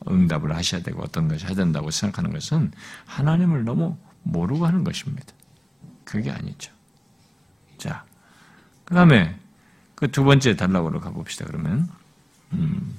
응답을 하셔야 되고 어떤 것을 해야 된다고 생각하는 것은 하나님을 너무 모르고 하는 것입니다. 그게 아니죠. 자, 그 다음에 그 두 번째 단락으로 가봅시다, 그러면. 음,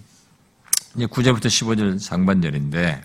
이제 9절부터 15절 상반절인데,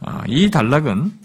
아, 이 단락은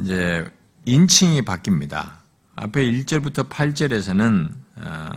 이제 인칭이 바뀝니다. 앞에 1절부터 8절에서는, 아,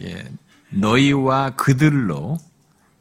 예, 너희와 그들로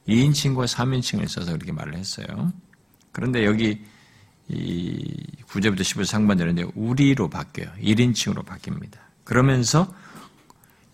2인칭과 3인칭을 써서 그렇게 말을 했어요. 그런데 여기 이 9절부터 15절 상반절은 우리로 바뀌어요. 1인칭으로 바뀝니다. 그러면서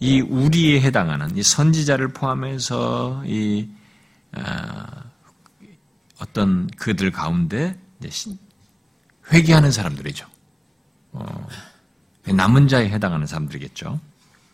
이 우리에 해당하는 이 선지자를 포함해서 이 어, 떤 그들 가운데 회개하는 사람들이죠. 어, 남은 자에 해당하는 사람들이겠죠.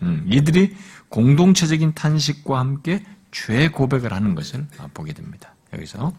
음, 이들이 공동체적인 탄식과 함께 죄 고백을 하는 것을 보게 됩니다. 여기서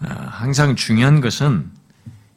아, 항상 중요한 것은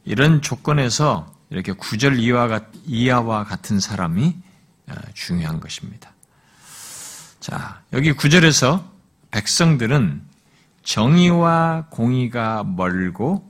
이런 조건에서 이렇게 구절 이하와, 같은 사람이 아, 중요한 것입니다. 자, 여기 구절에서 백성들은 정의와 공의가 멀고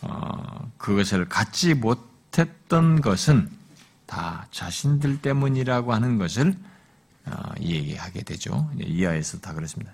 어, 그것을 갖지 못했던 것은 다 자신들 때문이라고 하는 것을 어, 얘기하게 되죠. 이하에서 다 그렇습니다.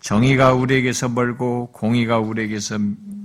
정의가 우리에게서 멀고 공의가 우리에게서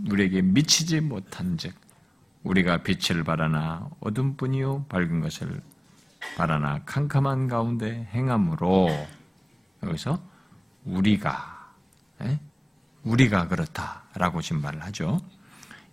우리에게 미치지 못한즉 우리가 빛을 바라나 어둠뿐이요 밝은 것을 바라나 캄캄한 가운데 행함으로 여기서 우리가 에? 우리가 그렇다라고 지금 말을 하죠.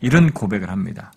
이런 고백을 합니다.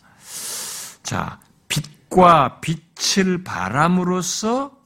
자, 빛과 빛을 바람으로써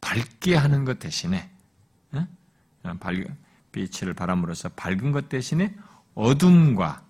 밝게 하는 것 대신에 에? 밝, 빛을 바람으로써 밝은 것 대신에 어둠과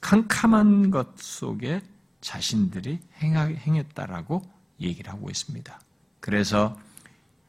캄캄한 것 속에 자신들이 행했다라고 얘기를 하고 있습니다. 그래서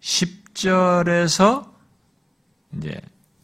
10절에서 이제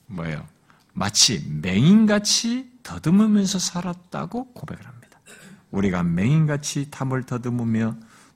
뭐예요? 마치 맹인같이 더듬으면서 살았다고 고백을 합니다. 우리가 맹인같이 탐을 더듬으며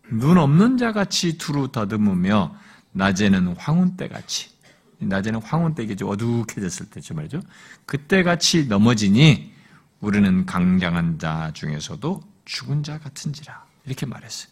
눈 없는 자같이 두루 더듬으며 낮에는 황혼 때같이 낮에는 황혼 때겠죠. 어둑해졌을 때죠 말이죠. 그때 같이 넘어지니 우리는 강장한 자 중에서도 죽은 자 같은지라. 이렇게 말했어요.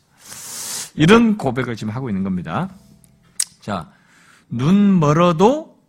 이런 고백을 지금 하고 있는 겁니다. 자, 눈 멀어도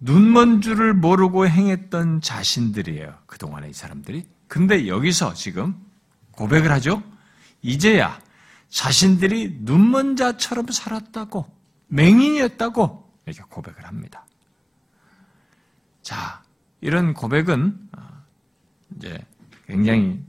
눈먼 줄을 모르고 행했던 자신들이에요. 그동안의 이 사람들이. 근데 여기서 지금 고백을 하죠. 이제야 자신들이 눈먼 자처럼 살았다고, 맹인이었다고 이렇게 고백을 합니다. 자, 이런 고백은 어, 이제 굉장히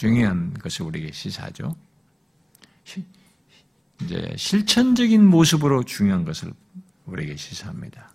중요한 것을 우리에게 시사하죠. 이제 실천적인 모습으로 중요한 것을 우리에게 시사합니다.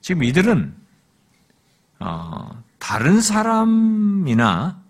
지금 이들은 어, 다른 사람이나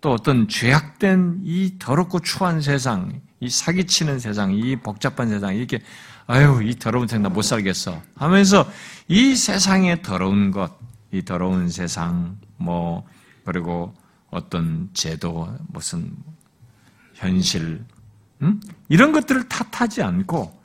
또 어떤 죄악된 이 더럽고 추한 세상, 이 사기치는 세상, 이 복잡한 세상, 이렇게 아유, 이 더러운 세상 나 못 살겠어. 하면서 이 세상의 더러운 것, 이 더러운 세상, 뭐, 그리고 어떤 제도, 무슨 현실, 음? 이런 것들을 탓하지 않고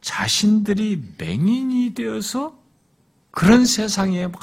자신들이 맹인이 되어서 그런 세상에 막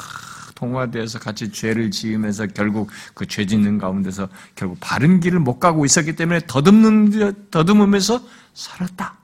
동화되어서 같이 죄를 지으면서 결국 그 죄 짓는 가운데서 결국 바른 길을 못 가고 있었기 때문에 더듬는, 더듬으면서 살았다.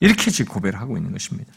이렇게 지금 고백을 하고 있는 것입니다.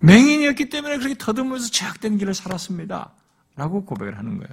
맹인이었기 때문에 그렇게 더듬으면서 죄악된 길을 살았습니다. 라고 고백을 하는 거예요.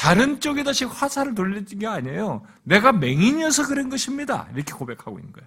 다른 쪽에다 지금 화살을 돌리는 게 아니에요. 내가 맹인이어서 그런 것입니다. 이렇게 고백하고 있는 거예요.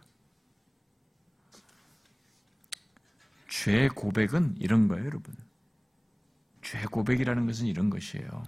죄 고백은 이런 거예요, 여러분. 죄 고백이라는 것은 이런 것이에요.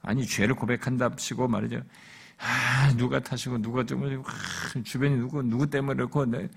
아니, 죄를 고백한답시고 말이죠. 아, 누가 탓이고, 누가 때문에, 아, 주변이 누구, 누구 때문에 그렇고, 네.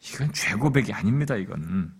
이건 죄 고백이 아닙니다, 이건.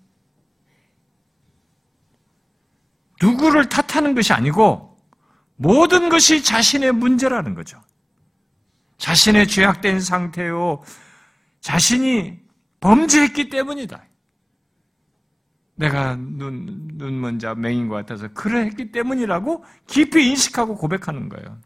누구를 탓하는 것이 아니고, 모든 것이 자신의 문제라는 거죠. 자신의 죄악된 상태요, 자신이 범죄했기 때문이다. 내가 눈, 눈 먼저 맹인 것 같아서 그랬기 때문이라고 깊이 인식하고 고백하는 거예요.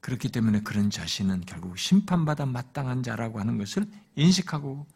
그렇기 때문에 그런 자신은 결국 심판받아 마땅한 자라고 하는 것을 인식하고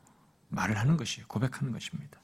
말을 하는 것이에요. 고백하는 것입니다.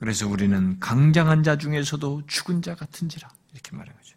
그래서 우리는 강장한 자 중에서도 죽은 자 같은지라 이렇게 말한 거죠.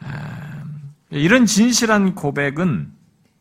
아, 이런 진실한 고백은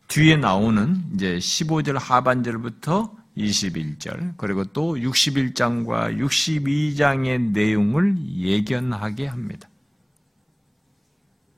뒤에 나오는 이제 15절 하반절부터 21절, 그리고 또 61장과 62장의 내용을 예견하게 합니다.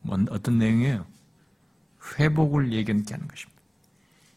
뭔, 어떤 내용이에요? 회복을 예견케 하는 것입니다.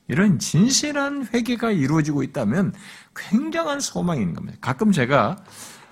이런 진실한 회개가 이루어지고 있다면 굉장한 소망인 겁니다. 가끔 제가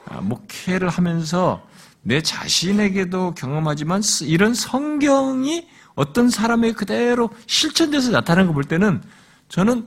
아, 목회를 하면서 내 자신에게도 경험하지만 이런 성경이 어떤 사람의 그대로 실천돼서 나타나는 거볼 때는 저는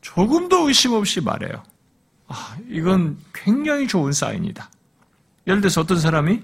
조금도 의심 없이 말해요. 아, 이건 굉장히 좋은 사인이다. 예를 들어서 어떤 사람이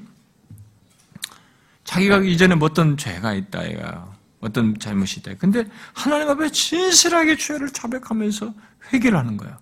자기가 이전에 뭐 어떤 죄가 있다, 얘가 어떤 잘못이 있다. 근데 하나님 앞에 진실하게 죄를 자백하면서 회개를 하는 거예요.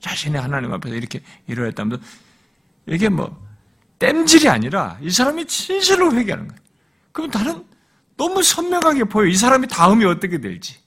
자신의 하나님 앞에서 이렇게 이러했다면서 이게 뭐 땜질이 아니라 이 사람이 진실로 회개하는 거예요. 그럼 다른 너무 선명하게 보여. 이 사람이 다음이 어떻게 될지.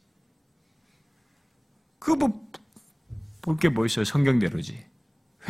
그 뭐, 볼 게 뭐 있어요. 성경대로지.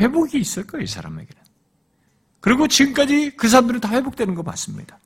회복이 있을 거예요, 이 사람에게는. 그리고 지금까지 그 사람들은 다 회복되는 거 봤습니다.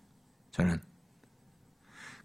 저는.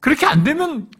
그렇게 안 되면,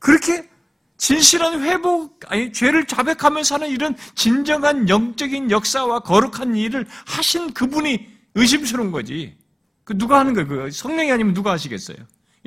그렇게 진실한 회복, 아니, 죄를 자백하면서 하는 이런 진정한 영적인 역사와 거룩한 일을 하신 그분이 의심스러운 거지. 그 누가 하는 거예요? 그 성령이 아니면 누가 하시겠어요?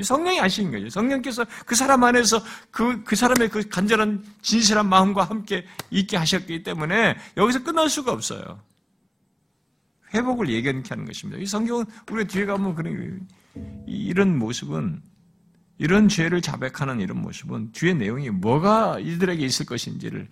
성령이 아시는 거죠. 성령께서 그 사람 안에서 그, 그 사람의 그 간절한 진실한 마음과 함께 있게 하셨기 때문에 여기서 끝날 수가 없어요. 회복을 예견케 하는 것입니다. 이 성경은 우리 뒤에 가면 그런, 이런 모습은, 이런 죄를 자백하는 이런 모습은 뒤에 내용이 뭐가 이들에게 있을 것인지를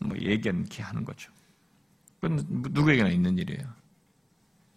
뭐 예견케 하는 거죠. 그건 누구에게나 있는 일이에요.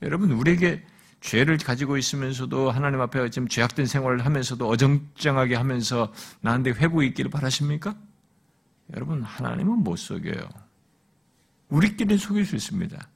여러분, 우리에게 죄를 가지고 있으면서도 하나님 앞에 지금 죄악된 생활을 하면서도 어정쩡하게 하면서 나한테 회복이 있기를 바라십니까? 여러분, 하나님은 못 속여요. 우리끼리 속일 수 있습니다.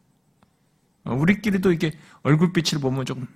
우리끼리도 이렇게 얼굴빛을 보면 조금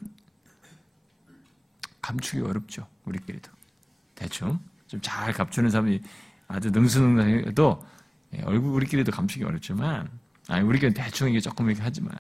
감추기 어렵죠. 우리끼리도. 대충. 좀 잘 감추는 사람이 아주 능수능란해도 예, 얼굴 우리끼리도 감추기 어렵지만, 아니, 우리끼리 대충 이게 조금 이렇게 하지만,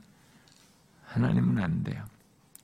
하나님은 안 돼요.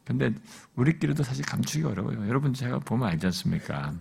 근데 우리끼리도 사실 감추기 어려워요. 여러분 제가 보면 알지 않습니까?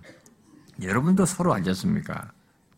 여러분도 서로 알지 않습니까?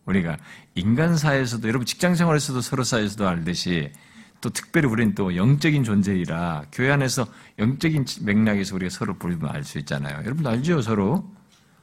우리가 인간사에서도 여러분 직장 생활에서도 서로 사이에서도 알듯이 또 특별히 우리는 또 영적인 존재이라 교회 안에서 영적인 맥락에서 우리가 서로 보면 알 수 있잖아요. 여러분도 알죠 서로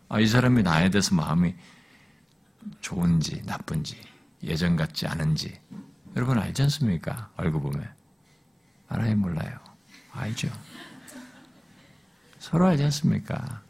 아, 이 사람이 나에 대해서 마음이 좋은지 나쁜지 예전 같지 않은지 여러분 알지 않습니까? 얼굴 보면 알아요 몰라요 알죠. 서로 알지 않습니까?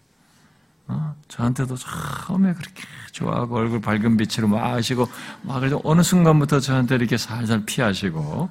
어? 저한테도 처음에 그렇게 좋아하고 얼굴 밝은 빛으로 막 하시고 막 그래서 어느 순간부터 저한테 이렇게 살살 피하시고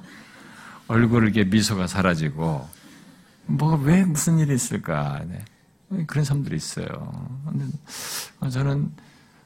얼굴 이렇게 미소가 사라지고 뭐가 왜 무슨 일이 있을까? 네. 그런 사람들이 있어요. 저는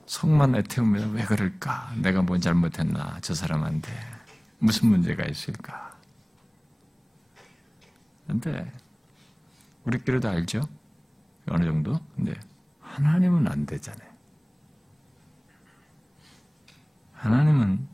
속만 애태우면 왜 그럴까? 내가 뭔 잘못했나? 저 사람한테 무슨 문제가 있을까? 근데 우리끼리도 알죠? 어느 정도? 근데 하나님은 안 되잖아요. 하나님은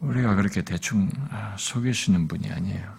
우리가 그렇게 대충 아, 속이시는 분이 아니에요.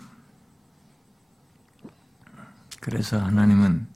그래서 하나님은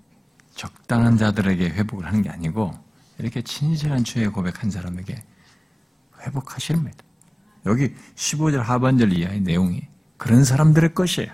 적당한 자들에게 회복을 하는 게 아니고 이렇게 진실한 죄의 고백한 사람에게 회복하십니다. 여기 15절 하반절 이하의 내용이 그런 사람들의 것이에요.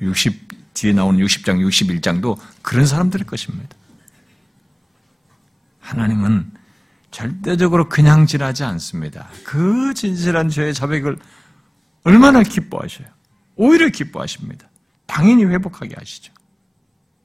60 뒤에 나오는 60장, 61장도 그런 사람들의 것입니다. 하나님은 절대적으로 그냥 지나지 않습니다. 그 진실한 죄의 자백을 얼마나 기뻐하셔요. 오히려 기뻐하십니다. 당연히 회복하게 하시죠.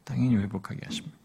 당연히 회복하게 하십니다.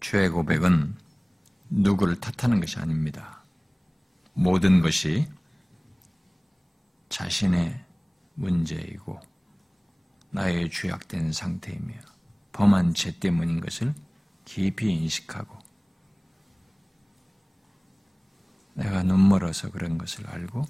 죄의 고백은 누구를 탓하는 것이 아닙니다. 모든 것이 자신의 문제이고 나의 죄악된 상태이며 범한 죄 때문인 것을 깊이 인식하고 내가 눈멀어서 그런 것을 알고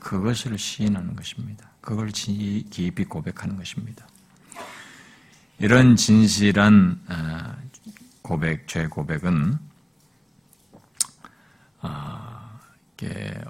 그것을 시인하는 것입니다. 그걸 깊이 고백하는 것입니다. 이런 진실한 아, 고백, 죄 고백은 아,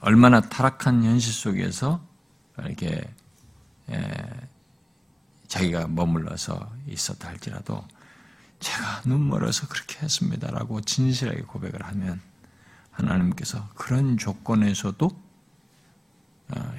얼마나 타락한 현실 속에서 이렇게 자기가 머물러서 있었다 할지라도 제가 눈멀어서 그렇게 했습니다라고 진실하게 고백을 하면 하나님께서 그런 조건에서도 어,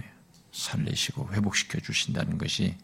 살리시고 회복시켜 주신다는 것이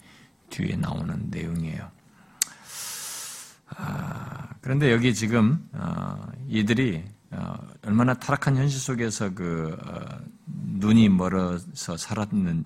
뒤에 나오는 내용이에요. 아, 그런데 여기 지금 어, 이들이 어, 얼마나 타락한 현실 속에서 그 눈이 멀어서 살았는,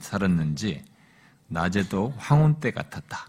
살았는지 낮에도 황혼 때 같았다.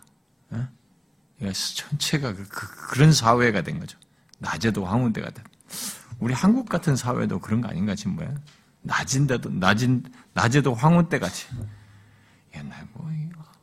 전체가 그, 그, 런 사회가 된 거죠. 낮에도 황혼 때 같았다. 우리 한국 같은 사회도 그런 거 아닌가 지금 뭐야? 낮인데도 낮인 낮에도 황혼 때 같이 옛날 뭐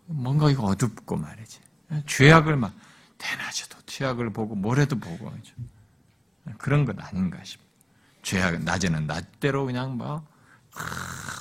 뭔가 이거 어둡고 말이지. 죄악을 막 대낮에도 죄악을 보고 모래도 보고 그런 것 아닌가 싶어. 죄악 낮에는 낮대로 그냥 뭐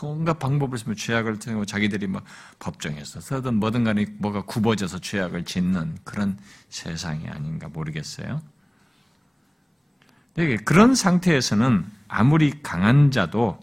온갖 방법을 쓰면 죄악을 통고 자기들이 뭐 법정에서 서든 뭐든 간에 뭐가 굽어져서 죄악을 짓는 그런 세상이 아닌가 모르겠어요. 그런 상태에서는 아무리 강한 자도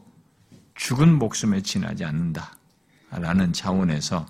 죽은 목숨에 지나지 않는다라는 차원에서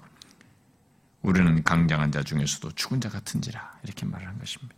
우리는 강장한 자 중에서도 죽은 자 같은지라 이렇게 말을 한 것입니다.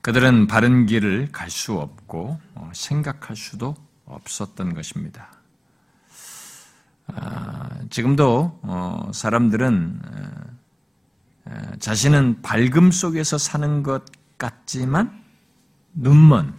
그들은 바른 길을 갈 수 없고 어, 생각할 수도 없었던 것입니다. 아, 지금도 어, 사람들은 자신은 밝음 속에서 사는 것 같지만 눈먼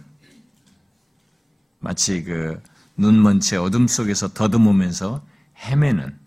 마치 그 눈먼 채 어둠 속에서 더듬으면서 헤매는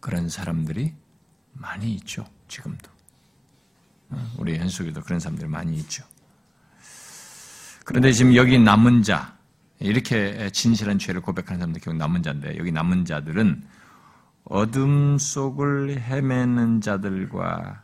그런 사람들이 많이 있죠. 지금도 어, 우리 현속에도 그런 사람들이 많이 있죠. 그런데 지금 여기 남은 자 이렇게 진실한 죄를 고백하는 사람들 결국 남은 자인데 여기 남은 자들은 어둠 속을 헤매는 자들과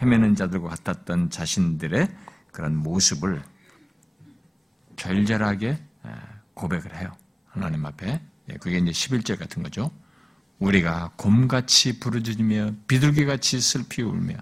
헤매는 자들과 같았던 자신들의 그런 모습을 절절하게 고백을 해요. 하나님 앞에. 예, 그게 이제 11절 같은 거죠. 우리가 곰같이 부르짖으며 비둘기같이 슬피 울며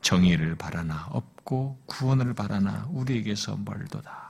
정의를 바라나 없고 구원을 바라나 우리에게서 멀도다.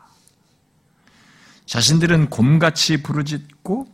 자신들은 곰같이 부르짖고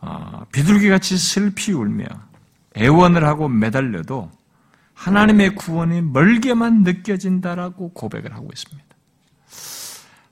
어, 비둘기같이 슬피 울며 애원을 하고 매달려도 하나님의 구원이 멀게만 느껴진다라고 고백을 하고 있습니다.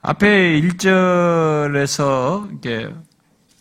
앞에 1절에서 이게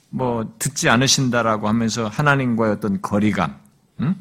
뭐 듣지 않으신다라고 하면서 하나님과의 어떤 거리감, 응?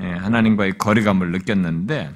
예, 하나님과의 거리감을 느꼈는데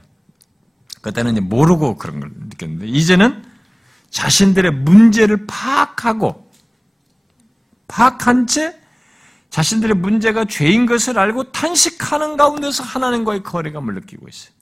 그때는 이제 모르고 그런 걸 느꼈는데 이제는 자신들의 문제를 파악하고 파악한 채 자신들의 문제가 죄인 것을 알고 탄식하는 가운데서 하나님과의 거리감을 느끼고 있어요.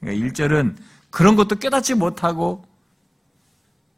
그러니까 1절은 그런 것도 깨닫지 못하고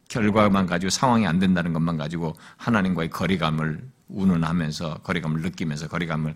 결과만 가지고 상황이 안 된다는 것만 가지고 하나님과의 거리감을 운운하면서 거리감을 느끼면서 거리감을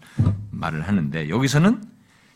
말을 하는데 여기서는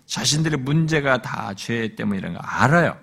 자신들의 문제가 다 죄 때문이라는 걸 알아요.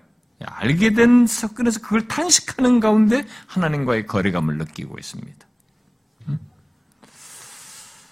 알게 된 사건에서 그걸 탄식하는 가운데 하나님과의 거리감을 느끼고 있습니다.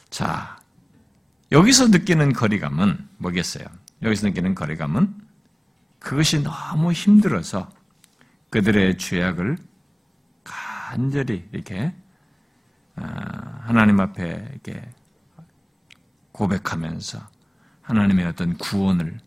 자, 여기서 느끼는 거리감은 뭐겠어요? 여기서 느끼는 거리감은 그것이 너무 힘들어서 그들의 죄악을 간절히 이렇게 아, 하나님 앞에 이렇게 고백하면서 하나님의 어떤 구원을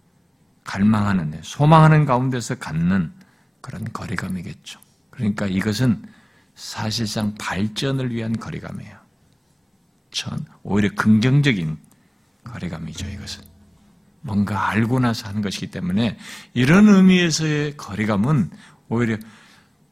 갈망하는 소망하는 가운데서 갖는 그런 거리감이겠죠. 그러니까 이것은 사실상 발전을 위한 거리감이에요. 전 오히려 긍정적인 거리감이죠. 이것은 뭔가 알고 나서 하는 것이기 때문에 이런 의미에서의 거리감은 오히려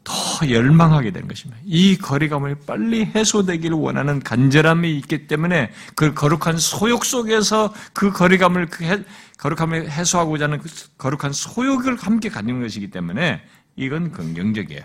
더 열망하게 되는 것입니다. 이 거리감을 빨리 해소되기를 원하는 간절함이 있기 때문에 그 거룩한 소욕 속에서 그 거리감을 그 해, 거룩함을 해소하고자 하는 그 거룩한 소욕을 함께 가진 것이기 때문에 이건 긍정적이에요.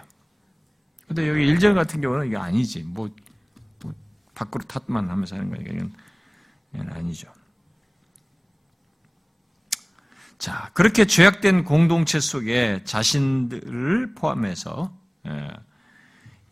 근데 여기 일절 같은 경우는 이게 아니지. 뭐, 뭐 밖으로 탓만 하면서 하는 거니까 이건, 이건 아니죠. 자, 그렇게 죄악된 공동체 속에 자신들을 포함해서 예,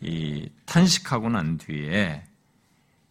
이 탄식하고 난 뒤에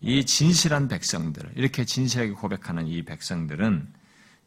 이 진실한 백성들, 이렇게 진실하게 고백하는 이 백성들은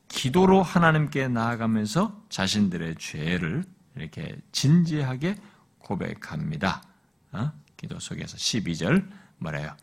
기도로 하나님께 나아가면서 자신들의 죄를 이렇게 진지하게 고백합니다. 어? 기도 속에서 12절 뭐래요?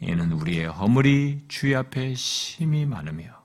이는 우리의 허물이 주의 앞에 심히 많으며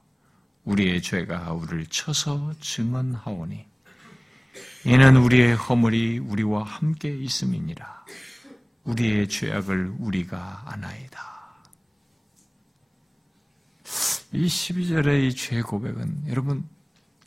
우리의 죄가 우리를 쳐서 증언하오니 이는 우리의 허물이 우리와 함께 있음이니라 우리의 죄악을 우리가 아나이다. 이 12절의 이 죄 고백은 여러분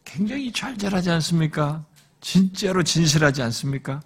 굉장히 절절하지 않습니까? 진짜로 진실하지 않습니까?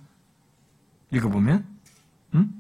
읽어보면, 응?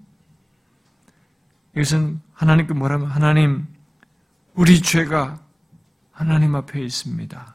이것은 하나님께 뭐라면, 하나님, 우리 죄가 하나님 앞에 있습니다.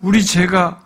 우리 죄가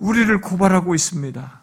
우리를 고발하고 있습니다.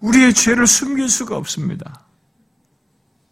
우리의 죄를 숨길 수가 없습니다.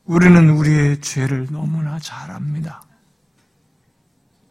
우리는 우리의 죄를 너무나 잘 압니다.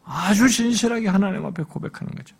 아주 진실하게 하나님 앞에 고백하는 거죠.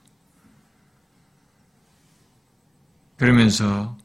그러면서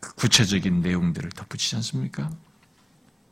그 구체적인 내용들을 덧붙이지 않습니까?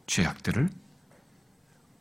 죄악들을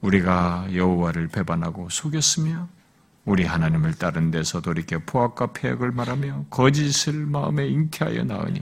우리가 여호와를 배반하고 속였으며 우리 하나님을 따른 데서 돌이켜 포악과 폐악을 말하며 거짓을 마음에 잉태하여 나으니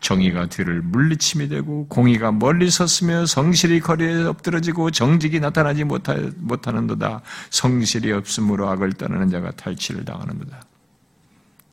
정의가 뒤를 물리침이 되고 공의가 멀리 섰으며 성실이 거리에 엎드러지고 정직이 나타나지 못하는도다. 성실이 없으므로 악을 떠나는 자가 탈취를 당하는도다.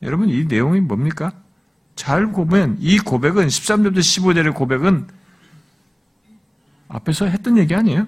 여러분 이 내용이 뭡니까? 잘 보면 이 고백은 13절부터 15절의 고백은 앞에서 했던 얘기 아니에요?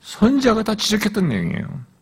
선자가 다 지적했던 내용이에요.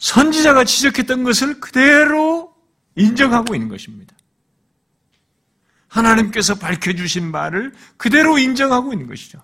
선지자가 지적했던 것을 그대로 인정하고 있는 것입니다. 하나님께서 밝혀주신 말을 그대로 인정하고 있는 것이죠.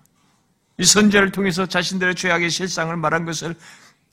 이 선지자를 통해서 자신들의 죄악의 실상을 말한 것을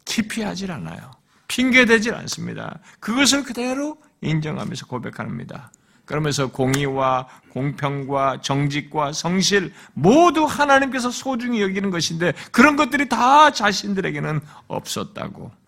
기피하지 않아요. 핑계대지 않습니다. 그것을 그대로 인정하면서 고백합니다. 그러면서 공의와 공평과 정직과 성실 모두 하나님께서 소중히 여기는 것인데 그런 것들이 다 자신들에게는 없었다고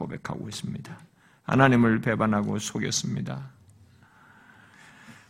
고백하고 있습니다. 하나님을 배반하고 속였습니다.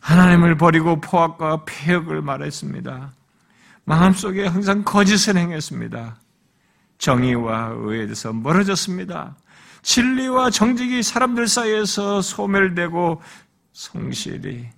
하나님을 버리고 포악과 폐역을 말했습니다. 마음속에 항상 거짓을 행했습니다. 정의와 의에 대해서 멀어졌습니다. 진리와 정직이 사람들 사이에서 소멸되고 성실이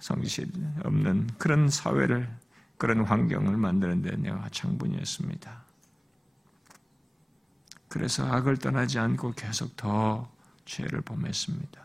성실 없는 그런 사회를 그런 환경을 만드는 데 내가 창분이었습니다. 그래서 악을 떠나지 않고 계속 더 죄를 범했습니다.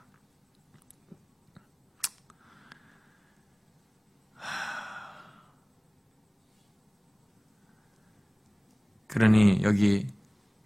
그러니 여기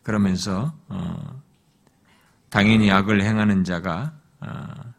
그러면서 어, 당연히 악을 행하는 자가 어,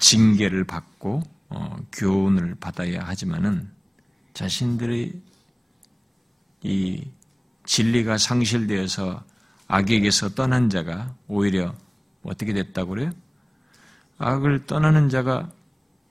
징계를 받고 어, 교훈을 받아야 하지만은 자신들의 이 진리가 상실되어서 악에게서 떠난 자가 오히려 어떻게 됐다고 그래요? 악을 떠나는 자가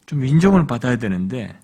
좀 인정을 받아야 되는데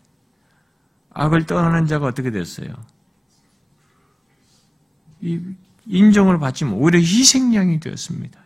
악을 떠나는 자가 어떻게 됐어요? 인정을 받지 못 오히려 희생양이 되었습니다.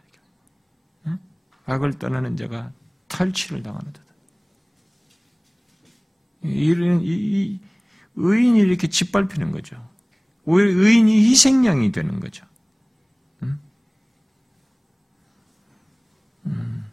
악을 떠나는 자가 탈취를 당하는 듯. 이런 이, 이, 의인이 이렇게 짓밟히는 거죠. 오히려 의인이 희생양이 되는 거죠. 음.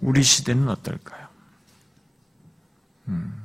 우리 시대는 어떨까요? 음.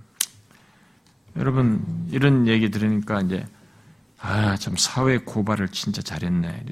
여러분 이런 얘기 들으니까 이제 아 참 사회 고발을 진짜 잘했네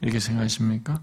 이렇게 생각하십니까?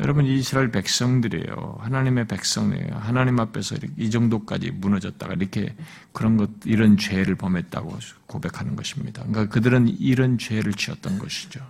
여러분 이스라엘 백성들이에요. 하나님의 백성이에요. 하나님 앞에서 이 정도까지 무너졌다가 이렇게 그런 것 이런 죄를 범했다고 고백하는 것입니다. 그러니까 그들은 이런 죄를 지었던 것이죠.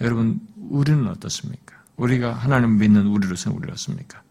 여러분 우리는 어떻습니까? 우리가 하나님 믿는 우리로서 우리였습니까?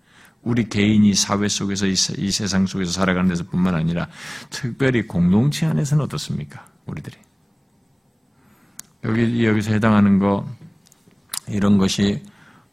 우리 개인이 사회 속에서 이, 세상 속에서 살아가는 데서뿐만 아니라 특별히 공동체 안에서는 어떻습니까? 우리들이 여기 여기서 해당하는 거 이런 것이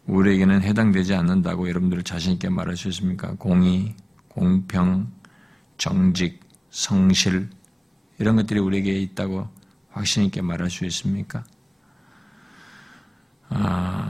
우리에게는 해당되지 않는다고 여러분들 자신 있게 말할 수 있습니까? 공의, 공평, 정직, 성실 이런 것들이 우리에게 있다고 확신 있게 말할 수 있습니까? 아,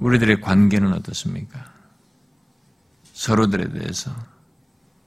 우리들의 관계는 어떻습니까? 서로들에 대해서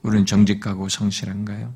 우리는 정직하고 성실한가요?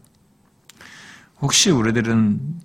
혹시 우리들은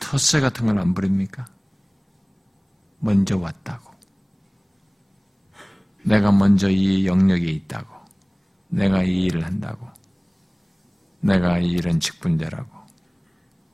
텃세 같은 걸 안 부립니까? 먼저 왔다고. 내가 먼저 이 영역에 있다고. 내가 이 일을 한다고. 내가 이 일은 직분자라고.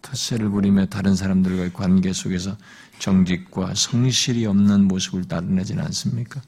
텃세를 부리며 다른 사람들과의 관계 속에서 정직과 성실이 없는 모습을 나타내지는 않습니까?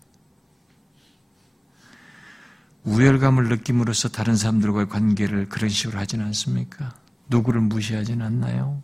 우열감을 느낌으로써 다른 사람들과의 관계를 그런 식으로 하지는 않습니까? 누구를 무시하지는 않나요?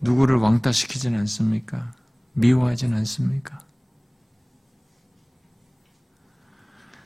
누구를 왕따시키지는 않습니까? 미워하지는 않습니까?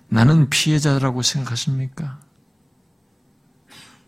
나는 피해자라고 생각하십니까?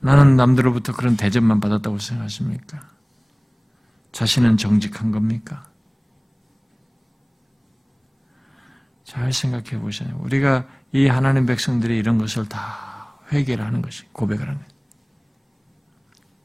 나는 남들로부터 그런 대접만 받았다고 생각하십니까? 자신은 정직한 겁니까? 잘 생각해 보세요. 우리가 이 하나님 백성들이 이런 것을 다 회개를 하는 것이 고백을 하는.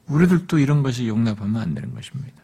우리들도 이런 것을 용납하면 안 되는 것입니다.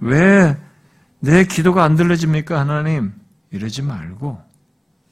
왜 내 기도가 안 들려집니까, 하나님? 이러지 말고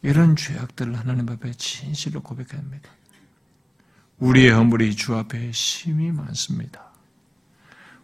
이런 죄악들을 하나님 앞에 진실로 고백해야 합니다. 우리의 허물이 주 앞에 심이 많습니다.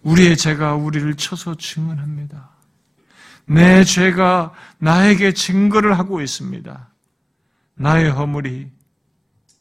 우리의 죄가 우리를 쳐서 증언합니다. 내 죄가 나에게 증거를 하고 있습니다. 나의 허물이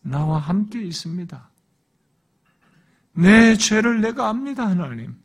나와 함께 있습니다. 내 죄를 내가 압니다, 하나님.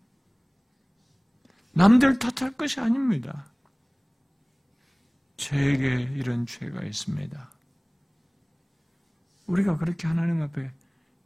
남들 탓할 것이 아닙니다. 제게 이런 죄가 있습니다. 우리가 그렇게 하나님 앞에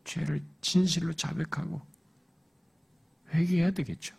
죄를 진실로 자백하고 회개해야 되겠죠.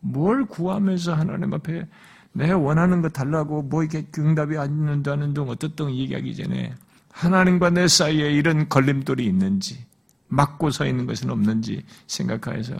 뭘 구하면서 하나님 앞에 내가 원하는 거 달라고 뭐 이게 응답이 안 있는다는 등 어떻든 얘기하기 전에 하나님과 내 사이에 이런 걸림돌이 있는지 막고 서 있는 것은 없는지 생각하여서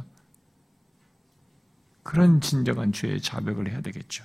그런 진정한 죄의 자백을 해야 되겠죠.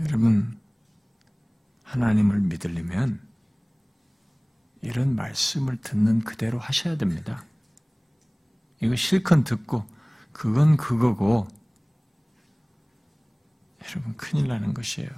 여러분, 하나님을 믿으려면 이런 말씀을 듣는 그대로 하셔야 됩니다. 이거 실컷 듣고 그건 그거고 여러분 큰일 나는 것이에요.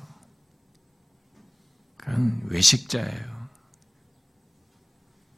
그건 외식자예요.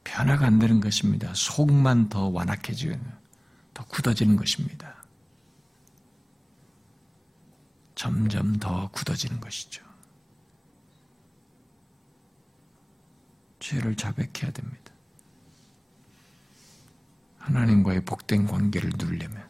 변화가 안 되는 것입니다. 속만 더 완악해지고 더 굳어지는 것입니다. 점점 더 굳어지는 것이죠. 죄를 자백해야 됩니다. 하나님과의 복된 관계를 누리려면.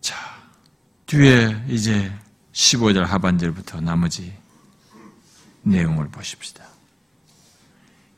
자, 뒤에 이제 15절 하반절부터 나머지 내용을 보십시다.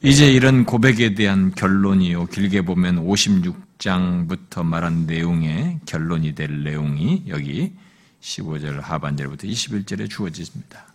이제 이런 고백에 대한 결론이요. 길게 보면 56장부터 말한 내용의 결론이 될 내용이 여기 15절 하반절부터 21절에 주어집니다.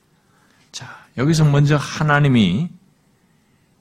자, 여기서 먼저 하나님이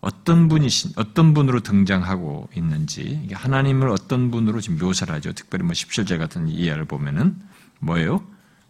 어떤 분이신, 어떤 분으로 등장하고 있는지, 하나님을 어떤 분으로 지금 묘사를 하죠. 특별히 뭐 17절 같은 이해를 보면은, 뭐예요?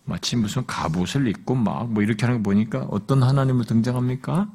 마치 무슨 갑옷을 입고 막 뭐 이렇게 하는 거 보니까 어떤 하나님을 등장합니까?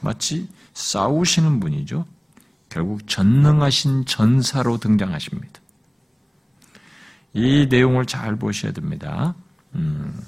마치 싸우시는 분이죠. 결국 전능하신 전사로 등장하십니다. 이 내용을 잘 보셔야 됩니다. 음,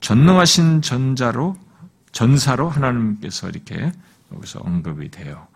전능하신 전자로 전사로 하나님께서 이렇게 여기서 언급이 돼요.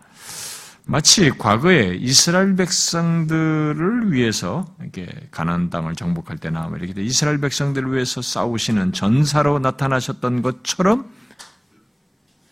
마치 과거에 이스라엘 백성들을 위해서 이렇게 가나안 땅을 정복할 때나 뭐 이렇게 이스라엘 백성들을 위해서 싸우시는 전사로 나타나셨던 것처럼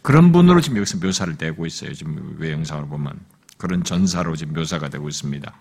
그런 분으로 지금 여기서 묘사를 되고 있어요. 지금 외영상을 보면 그런 전사로 지금 묘사가 되고 있습니다.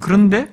그런데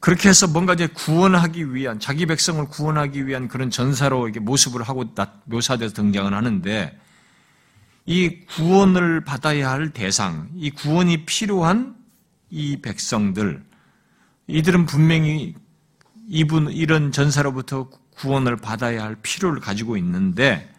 그렇게 해서 뭔가 이제 구원하기 위한 자기 백성을 구원하기 위한 그런 전사로 이렇게 모습을 하고 묘사돼서 등장을 하는데 이 구원을 받아야 할 대상, 이 구원이 필요한 이 백성들, 이들은 분명히 이분 이런 전사로부터 구원을 받아야 할 필요를 가지고 있는데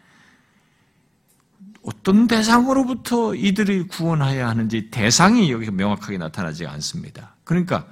어떤 대상으로부터 이들이 구원해야 하는지 대상이 여기서 명확하게 나타나지 않습니다. 그러니까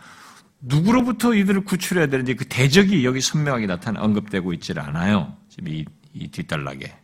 누구로부터 이들을 구출해야 되는지 그 대적이 여기 선명하게 나타나 언급되고 있질 않아요. 지금 이, 이 뒷단락에.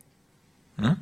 응?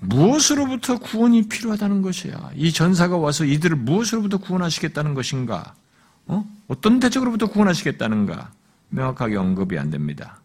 무엇으로부터 구원이 필요하다는 것이야. 이 전사가 와서 이들을 무엇으로부터 구원하시겠다는 것인가? 어? 어떤 대적으로부터 구원하시겠다는가? 명확하게 언급이 안 됩니다.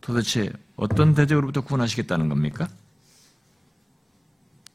도대체 어떤 대적으로부터 구원하시겠다는 겁니까?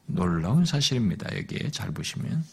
놀라운 사실입니다. 여기에 잘 보시면.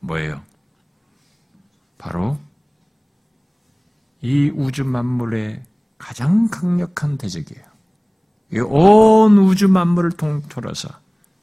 뭐예요? 바로 이 우주 만물의 가장 강력한 대적이에요. 온 우주 만물을 통틀어서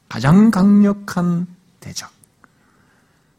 가장 강력한 대적.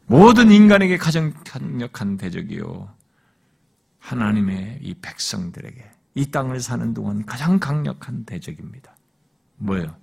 모든 인간에게 가장 강력한 대적이요. 하나님의 이 백성들에게 이 땅을 사는 동안 가장 강력한 대적입니다. 뭐예요?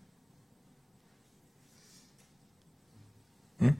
예?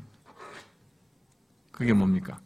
그게 뭡니까?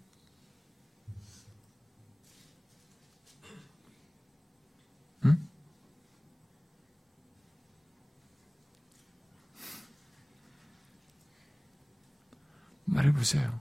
말해보세요.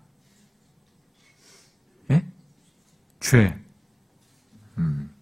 예? 죄. 음,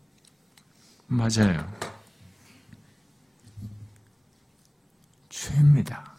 맞아요. 죄입니다.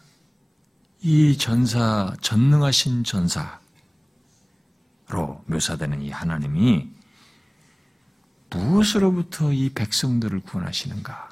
이 전사, 전능하신 전사로 묘사되는 이 하나님이 무엇으로부터 이 백성들을 구원하시는가?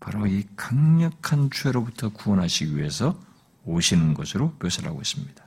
바로 이 강력한 죄로부터 구원하시기 위해서 오시는 것으로 묘사를 하고 있습니다.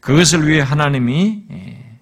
그것을 위해 하나님이 예,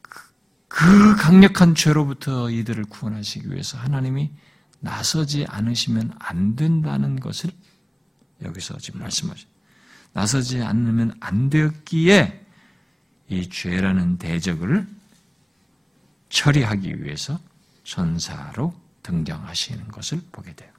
그, 그 강력한 죄로부터 이들을 구원하시기 위해서 하나님이 나서지 않으시면 안 된다는 것을 여기서 지금 말씀하죠. 나서지 않으면 안 되었기에 이 죄라는 대적을 처리하기 위해서 전사로 등장하시는 것을 보게 돼요.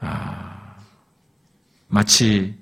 아, 마치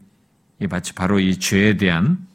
마치 바로 이 죄에 대한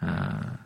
아,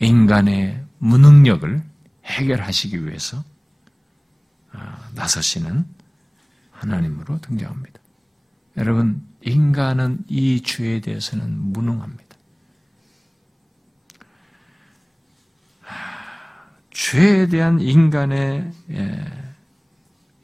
인간의 무능력을 해결하시기 위해서 아, 나서시는 하나님으로 등장합니다. 여러분, 인간은 이 죄에 대해서는 무능합니다. 죄에 대한 인간의 예,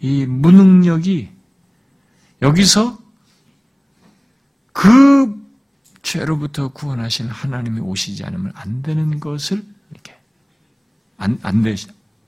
이 무능력이 여기서 그 죄로부터 구원하신 하나님이 오시지 않으면 안 되는 것을 이렇게 안, 안 되,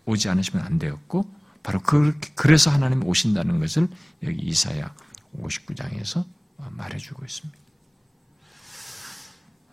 오지 않으시면 안 되었고, 바로 그렇게, 그래서 하나님이 오신다는 것을 여기 이사야 59장에서 말해주고 있습니다.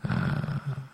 아,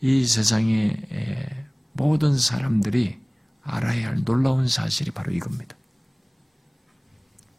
이 세상의 모든 사람들이 알아야 할 놀라운 사실이 바로 이겁니다.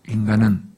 인간은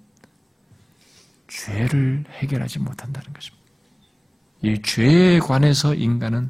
죄를 해결하지 못한다는 것입니다. 이 죄에 관해서 인간은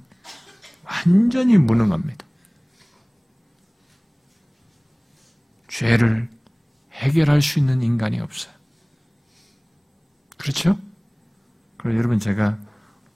완전히 무능합니다. 죄를 해결할 수 있는 인간이 없어요. 그렇죠? 그리고 여러분 제가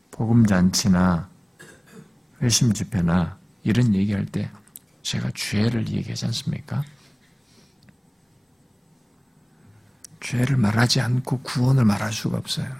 복음잔치나 회심 집회나 이런 얘기할 때 제가 죄를 얘기하지 않습니까? 죄를 말하지 않고 구원을 말할 수가 없어요.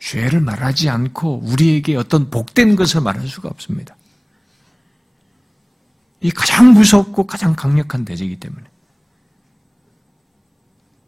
죄를 말하지 않고 우리에게 어떤 복된 것을 말할 수가 없습니다. 이 가장 무섭고 가장 강력한 대제이기 때문에.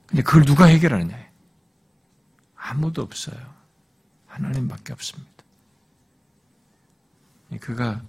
근데 그걸 누가 해결하느냐? 아무도 없어요. 하나님밖에 없습니다. 그가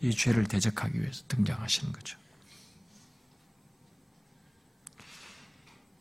이 죄를 대적하기 위해서 등장하시는 거죠.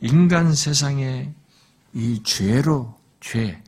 인간 세상에 이 죄로 죄,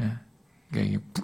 예, 그러니까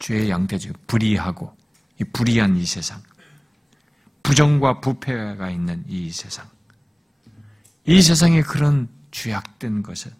죄의 양태죠. 불의하고 이 불의한 이 세상, 부정과 부패가 있는 이 세상, 이 세상에 그런 죄악된 것은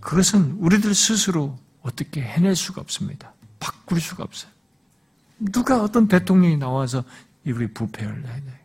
그것은 우리들 스스로 어떻게 해낼 수가 없습니다. 바꿀 수가 없어요. 누가 어떤 대통령이 나와서 우리 부패를 해야 돼.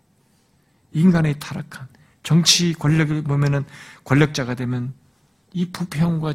인간의 타락한 정치 권력을 보면은 권력자가 되면 이 부패함과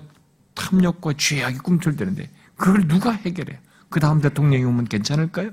탐욕과 죄악이 꿈틀대는데 그걸 누가 해결해요? 그 다음 대통령이 오면 괜찮을까요?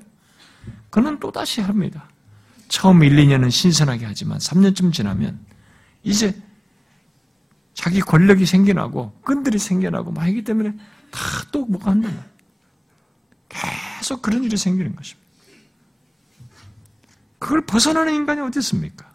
그는 또다시 합니다. 처음 1, 2년은 신선하게 하지만 3년쯤 지나면 이제 자기 권력이 생겨나고 끈들이 생겨나고 막 하기 때문에 다 또 뭐가 한다. 계속 그런 일이 생기는 것입니다. 그걸 벗어나는 인간이 어디 있습니까?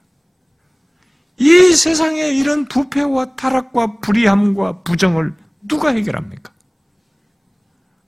이 세상에 이런 부패와 타락과 불의함과 부정을 누가 해결합니까?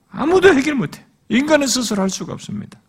아무도 해결 못해. 인간은 스스로 할 수가 없습니다.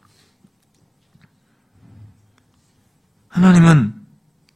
하나님은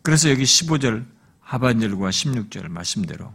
그래서 여기 15절 하반절과 16절 말씀대로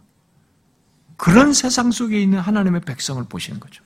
그런 세상 속에 있는 하나님의 백성을 보시는 거죠.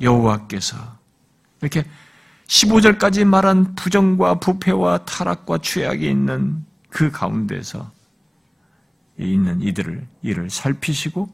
여호와께서 이렇게 15절까지 말한 부정과 부패와 타락과 죄악이 있는 그 가운데서 있는 이들을 이를 살피시고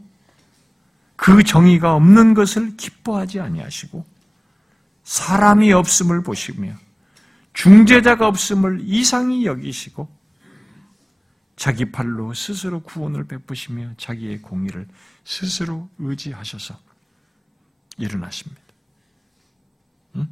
그 정의가 없는 것을 기뻐하지 아니하시고 사람이 없음을 보시며 중재자가 없음을 이상히 여기시고 자기 팔로 스스로 구원을 베푸시며 자기의 공의를 스스로 의지하셔서 일어나십니다. 응?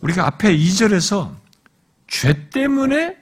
우리가 앞에 2절에서 죄 때문에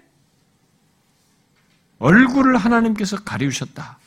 얼굴을 하나님께서 가리우셨다.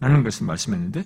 라는 것을 말씀했는데,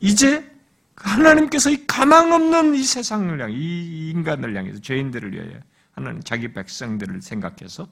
이제 하나님께서 이 가망 없는 이 세상을 향해, 이 인간을 향해서 죄인들을 위하여 하나님 자기 백성들을 생각해서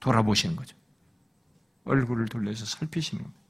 돌아보시는 거죠. 얼굴을 돌려서 살피시는 겁니다.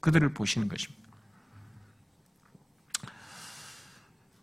그들을 보시는 것입니다.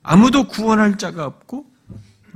아무도 구원할 자가 없고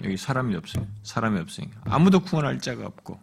여기 사람이 없어요. 사람이 없으니까 아무도 구원할 자가 없고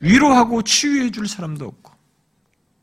위로하고 치유해 줄 사람도 없고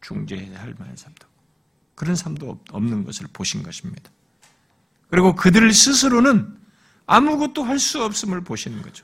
중재할 만한 사람도 없고 그런 사람도 없는 것을 보신 것입니다. 그리고 그들 스스로는 아무것도 할 수 없음을 보시는 거죠.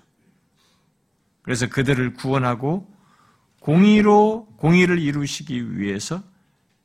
그래서 그들을 구원하고 공의로 공의를 이루시기 위해서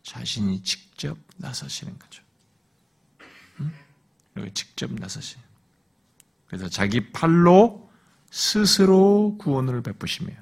자신이 직접 나서시는 거죠. 응? 직접 나서시는. 그래서 자기 팔로 스스로 구원을 베푸시며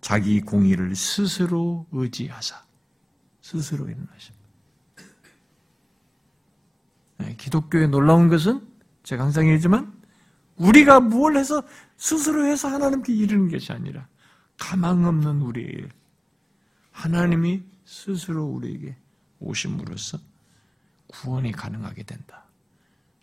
자기 공의를 스스로 의지하사 스스로 일어나십니다. 네, 기독교의 놀라운 것은 제가 항상 얘기지만 우리가 뭘 해서 스스로 해서 하나님께 이르는 것이 아니라 가망 없는 우리에게 하나님이 스스로 우리에게 오심으로써 구원이 가능하게 된다.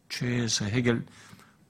죄에서 해결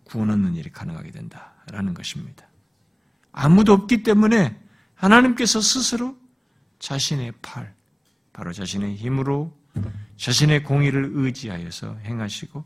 구원 얻는 일이 가능하게 된다라는 것입니다. 아무도 없기 때문에 하나님께서 스스로 자신의 팔, 바로 자신의 힘으로 자신의 공의를 의지하여서 행하시고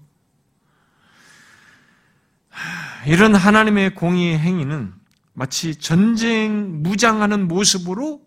이런 하나님의 공의의 행위는 마치 전쟁 무장하는 모습으로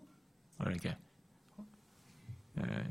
이렇게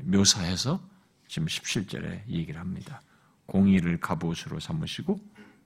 묘사해서 지금 17절에 얘기를 합니다. 공의를 갑옷으로 삼으시고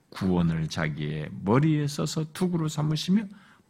구원을 자기의 머리에 써서 투구로 삼으시며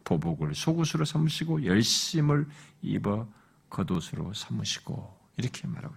보복을 속옷으로 삼으시고 열심을 입어 겉옷으로 삼으시고 이렇게 말하고.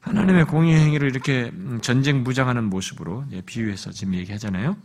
하나님의 공의 행위를 이렇게 전쟁 무장하는 모습으로 비유해서 지금 얘기하잖아요.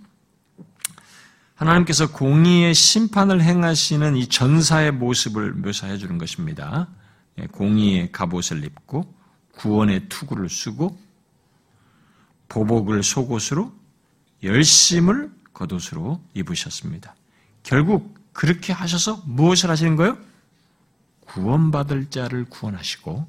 하나님께서 공의의 심판을 행하시는 이 전사의 모습을 묘사해 주는 것입니다. 예, 공의의 갑옷을 입고 구원의 투구를 쓰고 보복을 속옷으로 열심을 겉옷으로 입으셨습니다. 결국 그렇게 하셔서 무엇을 하시는 거예요? 구원받을 자를 구원하시고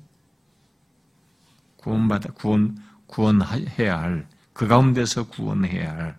구원받아 구원 구원해야 할 그 가운데서 구원해야 할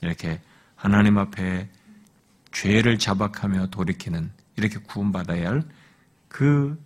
이렇게 하나님 앞에 죄를 자박하며 돌이키는 이렇게 구원받아야 할 그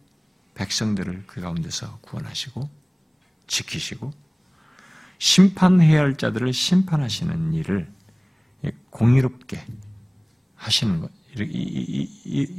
백성들을 그 가운데서 구원하시고 지키시고 심판해야 할 자들을 심판하시는 일을 공의롭게 하시는 것.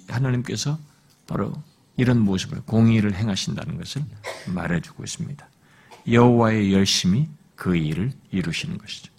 하나님께서 바로 이런 모습을 공의를 행하신다는 것을 말해주고 있습니다. 여호와의 열심히 그 일을 이루시는 것이죠.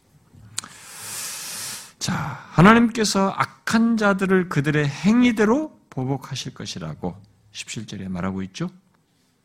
자, 하나님께서 악한 자들을 그들의 행위대로 보복하실 것이라고 17절에 말하고 있죠.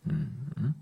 음, 음.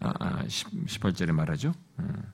아, 아, 18절에 말하죠. 음.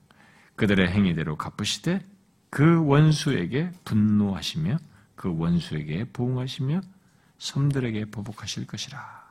그들의 행위대로 갚으시되 그 원수에게 분노하시며 그 원수에게 보응하시며 섬들에게 보복하실 것이라.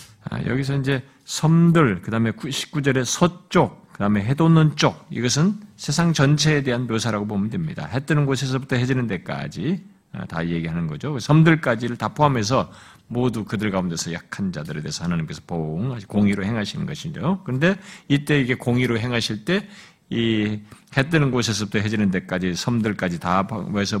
아, 여기서 이제 섬들, 그 다음에 19절에 서쪽, 그 다음에 해 돋는 쪽, 이것은 세상 전체에 대한 묘사라고 보면 됩니다. 해 뜨는 곳에서부터 해지는 데까지 아, 다 얘기하는 거죠. 섬들까지를 다 포함해서 모두 그들 가운데서 약한 자들에 대해서 하나님께서 보응, 공의로 행하시는 것이죠. 그런데 이때 이게 공의로 행하실 때 이 해 뜨는 곳에서부터 해지는 데까지 섬들까지 다 모여서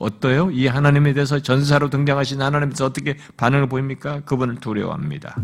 어떠요? 이 하나님에 대해서 전사로 등장하신 하나님께서 어떻게 반응을 보입니까? 그분을 두려워합니다.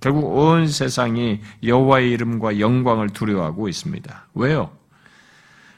결국 온 세상이 여호와의 이름과 영광을 두려워하고 있습니다. 왜요?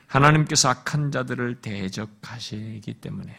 하나님께서 악한 자들을 대적하시기 때문에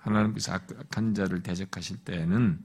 하나님께서 악한 자를 대적하실 때에는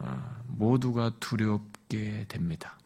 어, 모두가 두렵게 됩니다.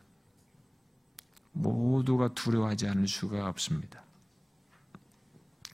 모두가 두려워하지 않을 수가 없습니다.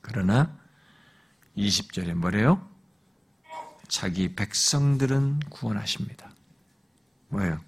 그러나 20절에 뭐래요? 자기 백성들은 구원하십니다. 뭐예요?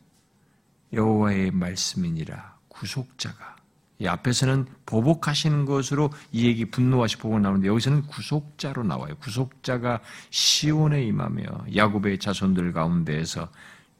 여호와의 말씀이니라 구속자가 이 앞에서는 보복하시는 것으로 이 얘기 분노하시 보고 나오는데 여기서는 구속자로 나와요. 구속자가 시온에 임하며 야곱의 자손들 가운데에서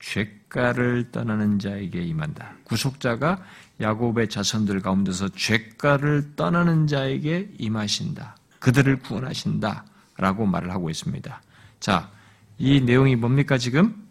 죄가를 떠나는 자에게 임한다. 구속자가 야곱의 자손들 가운데서 죄가를 떠나는 자에게 임하신다. 그들을 구원하신다. 라고 말을 하고 있습니다. 자, 이 내용이 뭡니까, 지금?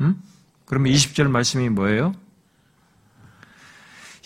음? 그러면 20절 말씀이 뭐예요?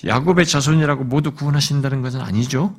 야곱의 자손이라고 모두 구원하신다는 것은 아니죠.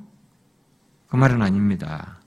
그 말은 아닙니다.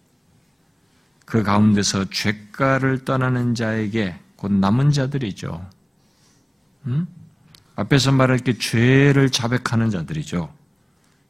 그 가운데서 죄가를 떠나는 자에게 곧 남은 자들이죠. 음? 앞에서 말할게 죄를 자백하는 자들이죠.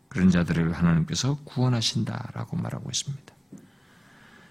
그런 자들을 하나님께서 구원하신다라고 말하고 있습니다.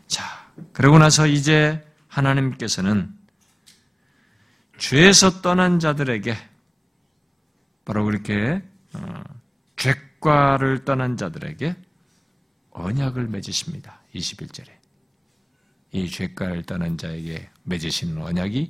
자, 그러고 나서 이제 하나님께서는 죄에서 떠난 자들에게 바로 그렇게 어, 죄과를 떠난 자들에게 언약을 맺으십니다. 21절에. 이 죄과를 떠난 자에게 맺으시는 언약이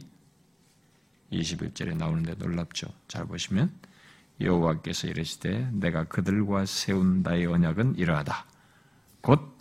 21절에 나오는데 놀랍죠. 잘 보시면 여호와께서 이르시되 내가 그들과 세운 나의 언약은 이러하다. 곧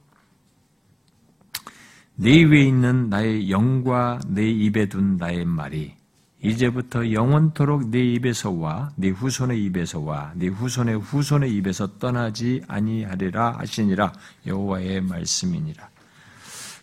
내 위에 있는 나의 영과 내 입에 둔 나의 말이 이제부터 영원토록 네 입에서와 네 후손의 입에서와 네 후손의 후손의 입에서 떠나지 아니하리라 하시니라 여호와의 말씀이니라.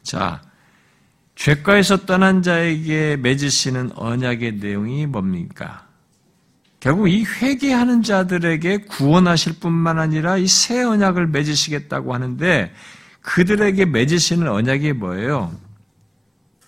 자, 죄가에서 떠난 자에게 맺으시는 언약의 내용이 뭡니까? 결국 이 회개하는 자들에게 구원하실 뿐만 아니라 이 새 언약을 맺으시겠다고 하는데 그들에게 맺으시는 언약이 뭐예요?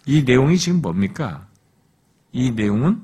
이 내용이 지금 뭡니까? 이 내용은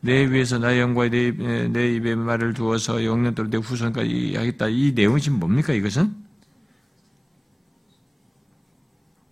내 위에서 나의 영광에 내, 내 입에 말을 두어서 영년도로 내 후손까지 하겠다. 이 내용이 지금 뭡니까? 이것은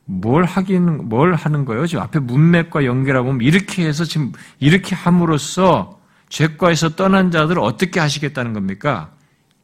뭘 하긴 뭘 하는 거예요? 지금 앞에 문맥과 연결하고 이렇게 해서 지금 이렇게 함으로써 죄과에서 떠난 자들을 어떻게 하시겠다는 겁니까?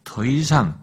더 이상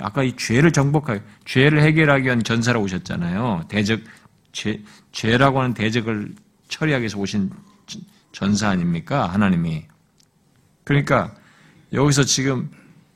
아까 이 죄를 정복하기, 죄를 해결하기 위한 전사로 오셨잖아요. 대적 죄 죄라고 하는 대적을 처리하기 위해서 오신 전사 아닙니까? 하나님이. 그러니까 여기서 지금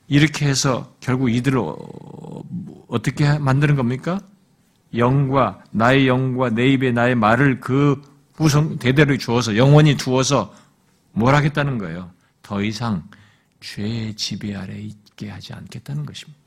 이렇게 해서 결국 이들을 어, 어떻게 만드는 겁니까? 영과 나의 영과 내 입에 나의 말을 그 후성 대대로 주어서 영원히 두어서 뭘 하겠다는 거예요. 더 이상 죄의 지배 아래 있게 하지 않겠다는 것입니다.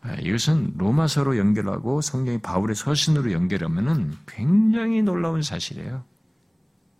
아, 이것은 로마서로 연결하고 성경이 바울의 서신으로 연결하면 굉장히 놀라운 사실이에요.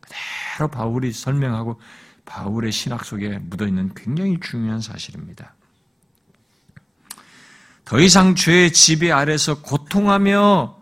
그대로 바울이 설명하고 바울의 신학 속에 묻어있는 굉장히 중요한 사실입니다. 더 이상 죄의 지배 아래서 고통하며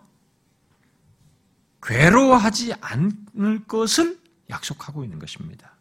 괴로워하지 않을 것을 약속하고 있는 것입니다.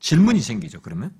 질문이 생기죠, 그러면?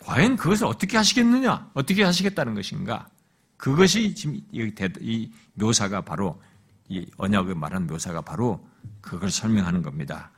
과연 그것을 어떻게 하시겠느냐? 어떻게 하시겠다는 것인가? 그것이 지금 이 묘사가 바로 이 언약을 말하는 묘사가 바로 그걸 설명하는 겁니다.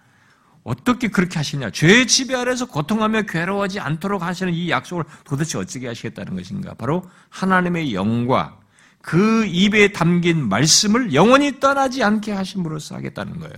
어떻게 그렇게 하시냐? 죄의 지배 아래서 고통하며 괴로워하지 않도록 하시는 이 약속을 도대체 어떻게 하시겠다는 것인가? 바로 하나님의 영과 그 입에 담긴 말씀을 영원히 떠나지 않게 하심으로써 하겠다는 거예요.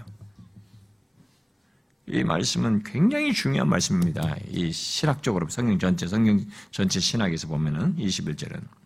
이 말씀은 굉장히 중요한 말씀입니다. 이 신학적으로 성경 전체, 성경 전체 신학에서 보면은 21절은.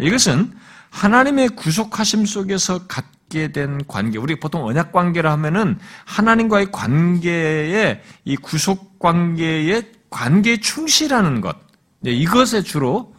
이것은 하나님의 구속하심 속에서 갖게 된 관계, 우리 보통 언약 관계를 하면은 하나님과의 관계에 이 구속 관계의 관계에 충실하는 것, 이것에 주로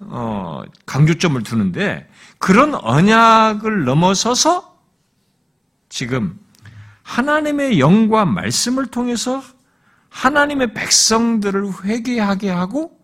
어, 강조점을 두는데 그런 언약을 넘어서서 지금 하나님의 영과 말씀을 통해서 하나님의 백성들을 회개하게 하고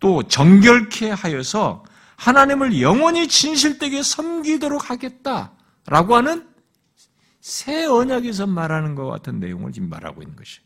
또 정결케 하여서 하나님을 영원히 진실되게 섬기도록 하겠다라고 하는 새 언약에서 말하는 것 같은 내용을 지금 말하고 있는 것이.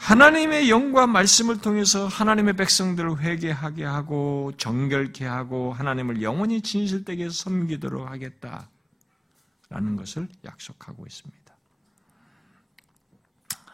하나님의 영과 말씀을 통해서 하나님의 백성들을 회개하게 하고 정결케 하고 하나님을 영원히 진실되게 섬기도록 하겠다라는 것을 약속하고 있습니다. 아,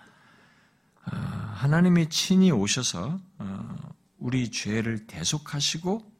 하나님이 친히 오셔서 어, 우리 죄를 대속하시고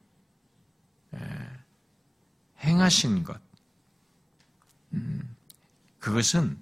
행하신 것, 음, 그것은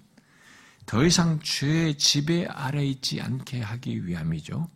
더 이상 죄의 지배 아래 있지 않게 하기 위함이죠.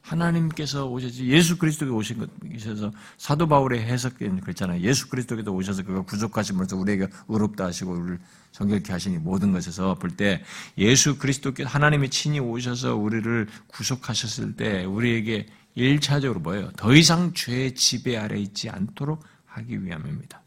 하나님께서 오셔서 예수 그리스도에 오신 것이셔서 사도 바울의 해석은 그랬잖아요. 예수 그리스도께서 오셔서 그가 구속하심으로써 우리에게 의롭다 하시고 우리를 정결케 하시니 모든 것에서 볼 때 예수 그리스도께서 하나님이 친히 오셔서 우리를 구속하셨을 때 우리에게 일차적으로 뭐예요? 더 이상 죄의 지배 아래 있지 않도록 하기 위함입니다.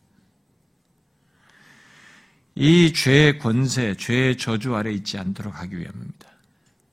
이 죄의 권세, 죄의 저주 아래 있지 않도록 하기 위함입니다.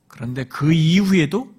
그런데 그 이후에도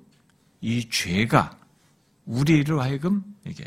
이 죄가 우리를 하여금 이게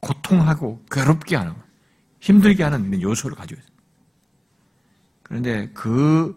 고통하고 괴롭게 하는, 힘들게 하는 요소를 가지고 있어요. 그런데 그,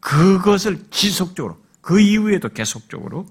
그것을 지속적으로, 그 이후에도 계속적으로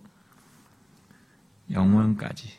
영원까지,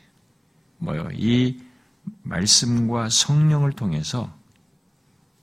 뭐요, 이 말씀과 성령을 통해서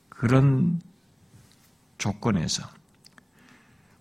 그런 조건에서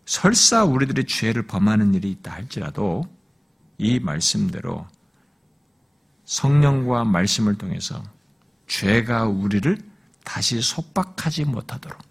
설사 우리들의 죄를 범하는 일이 있다 할지라도 이 말씀대로 성령과 말씀을 통해서 죄가 우리를 다시 속박하지 못하도록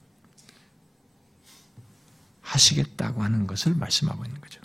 하시겠다고 하는 것을 말씀하고 있는 거죠.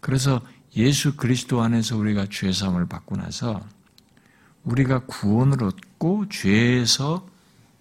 그래서 예수 그리스도 안에서 우리가 죄 사함을 받고 나서 우리가 구원을 얻고 죄에서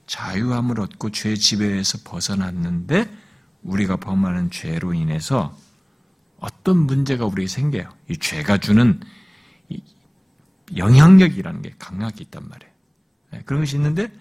자유함을 얻고 죄 지배에서 벗어났는데 우리가 범하는 죄로 인해서 어떤 문제가 우리에게 생겨요. 이 죄가 주는 영향력이라는 게 강하게 있단 말이에요. 네, 그런 것이 있는데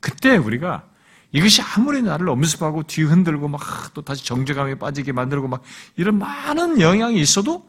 그때 우리가 이것이 아무리 나를 엄습하고 뒤 흔들고 막 또 다시 정죄감에 빠지게 만들고 막 이런 많은 영향이 있어도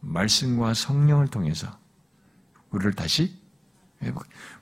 말씀과 성령을 통해서 우리를 다시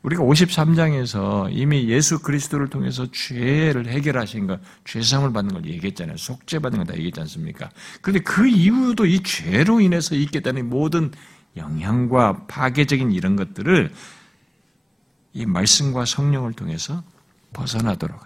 우리가 53장에서 이미 예수 그리스도를 통해서 죄를 해결하신 것, 죄상을 받는 걸 얘기했잖아요. 속죄받는 걸 다 얘기했지 않습니까? 그런데 그 이후도 이 죄로 인해서 있게 되는 모든 영향과 파괴적인 이런 것들을 이 말씀과 성령을 통해서 벗어나도록,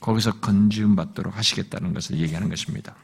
거기서 건지움 받도록 하시겠다는 것을 얘기하는 것입니다.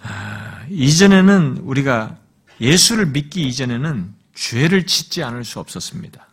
아, 이전에는 우리가 예수를 믿기 이전에는 죄를 짓지 않을 수 없었습니다.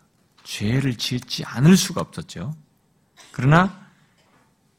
죄를 짓지 않을 수가 없었죠. 그러나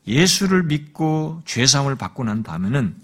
예수를 믿고 죄상을 받고 난 다음에는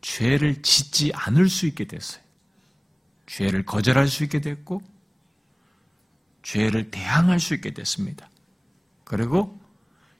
죄를 짓지 않을 수 있게 됐어요. 죄를 거절할 수 있게 됐고 죄를 대항할 수 있게 됐습니다. 그리고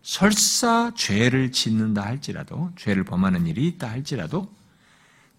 설사 죄를 짓는다 할지라도 죄를 범하는 일이 있다 할지라도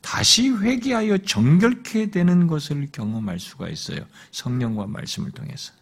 다시 회개하여 정결케 되는 것을 경험할 수가 있어요. 성령과 말씀을 통해서.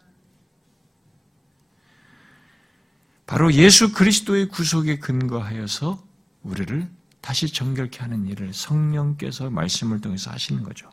바로 예수 그리스도의 구속에 근거하여서 우리를 다시 정결케 하는 일을 성령께서 말씀을 통해서 하시는 거죠.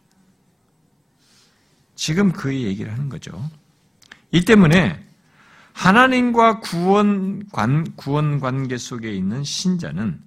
지금 그 얘기를 하는 거죠. 이 때문에 하나님과 구원 관, 구원 관계 속에 있는 신자는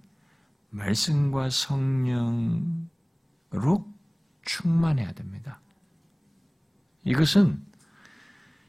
말씀과 성령으로 충만해야 됩니다. 이것은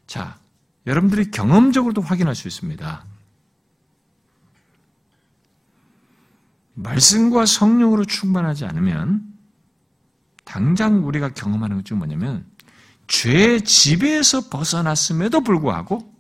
자, 여러분들이 경험적으로도 확인할 수 있습니다. 말씀과 성령으로 충만하지 않으면 당장 우리가 경험하는 것중 뭐냐면 죄의 지배에서 벗어났음에도 불구하고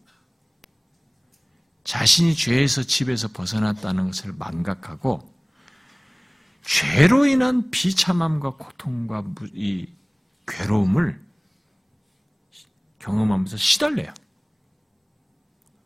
자신이 죄에서 집에서 벗어났다는 것을 망각하고 죄로 인한 비참함과 고통과 이 괴로움을 경험하면서 시달래요.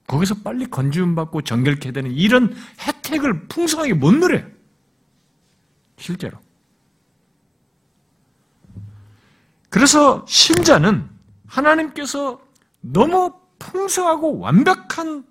거기서 빨리 건지움 받고 정결케 되는 이런 혜택을 풍성하게 못 누려요. 실제로. 그래서 신자는 하나님께서 너무 풍성하고 완벽한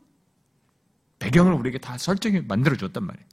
배경을 우리에게 다 설정해 만들어줬단 말이에요.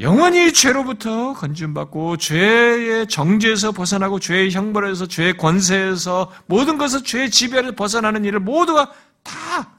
영원히 죄로부터 건진받고 죄의 정죄에서 벗어나고 죄의 형벌에서 죄의 권세에서 모든 것을 죄의 지배를 벗어나는 일을 모두가 다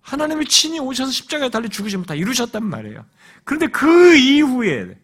하나님의 친히 오셔서 십자가에 달리 죽으시면 다 이루셨단 말이에요. 그런데 그 이후에까지도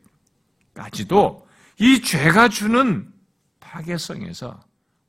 이 죄가 주는 파괴성에서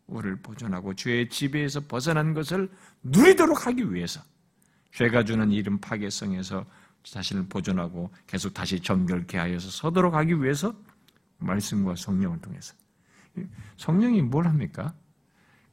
우리를 보존하고 죄의 지배에서 벗어난 것을 누리도록 하기 위해서 죄가 주는 이름 파괴성에서 자신을 보존하고 계속 다시 정결케 하여서 서도록 하기 위해서 말씀과 성령을 통해서 성령이 뭘 합니까?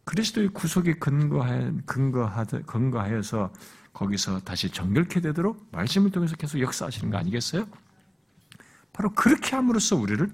그리스도의 구속에 근거하여, 근거하여서 거기서 다시 정결케 되도록 말씀을 통해서 계속 역사하시는 거 아니겠어요? 바로 그렇게 함으로써 우리를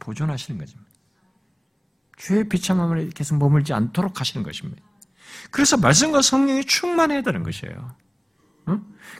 보존하시는 거죠. 죄의 비참함을 계속 머물지 않도록 하시는 것입니다. 그래서 말씀과 성령이 충만해야 되는 것이에요.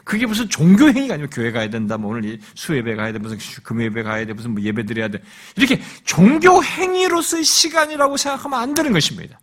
그게 무슨 종교 행위가 아니고 교회 가야 된다, 뭐 오늘 수예배 가야 돼, 무슨 금예배 가야 돼, 무슨 뭐 예배 드려야 돼. 이렇게 종교 행위로서의 시간이라고 생각하면 안 되는 것입니다.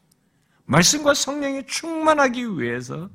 말씀과 성령이 충만하기 위해서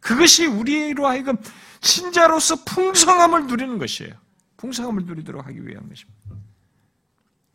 그것이 우리로 하여금 신자로서 풍성함을 누리는 것이에요. 풍성함을 누리도록 하기 위한 것입니다.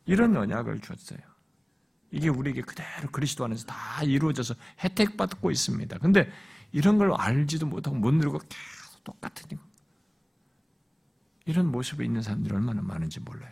이런 언약을 줬어요. 이게 우리에게 그대로 그리스도 안에서 다 이루어져서 혜택받고 있습니다. 근데 이런 걸 알지도 못하고 못 누리고 계속 똑같은 거. 이런 모습에 있는 사람들이 얼마나 많은지 몰라요.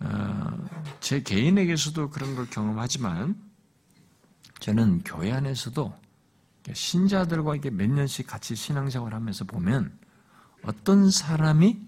어, 제 개인에게서도 그런 걸 경험하지만 저는 교회 안에서도 신자들과 몇 년씩 같이 신앙생활 하면서 보면 어떤 사람이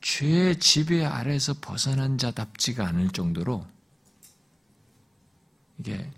죄의 지배 아래에서 벗어난 자답지가 않을 정도로 이게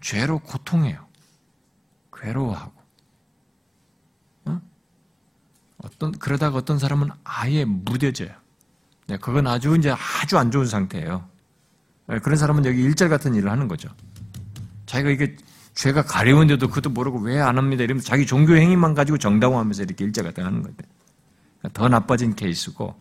죄로 고통해요. 괴로워하고. 어? 어떤 그러다가 어떤 사람은 아예 무뎌져요. 네, 그건 아주 이제 아주 안 좋은 상태예요. 네, 그런 사람은 여기 일절 같은 일을 하는 거죠. 자기가 이게 죄가 가려운데도 그것도 모르고 왜 안 합니다. 이러면서 자기 종교 행위만 가지고 정당화하면서 이렇게 일절 같은 하는 건데. 그러니까 더 나빠진 케이스고.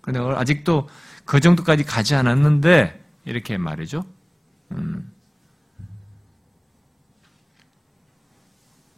그런데 아직도 그 정도까지 가지 않았는데 이렇게 말이죠. 음.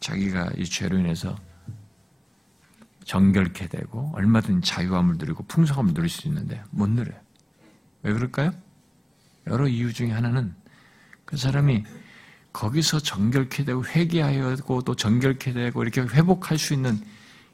자기가 이 죄로 인해서 정결케 되고 얼마든지 자유함을 누리고 풍성함을 누릴 수 있는데 못 누려요. 왜 그럴까요? 여러 이유 중에 하나는 그 사람이 거기서 정결케 되고 회개하고 또 정결케 되고 이렇게 회복할 수 있는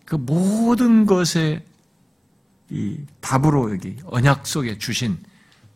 그 모든 것에 이 답으로 여기 언약 속에 주신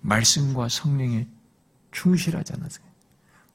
말씀과 성령에 충실하지 않아서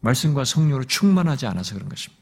말씀과 성령으로 충만하지 않아서 그런 것입니다.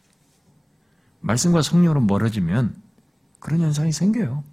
말씀과 성령으로 멀어지면 그런 현상이 생겨요.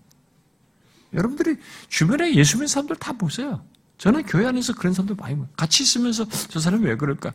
여러분들이 주변에 예수 믿는 사람들 다 보세요. 저는 교회 안에서 그런 사람들 많이 봐요. 같이 있으면서 저 사람이 왜 그럴까?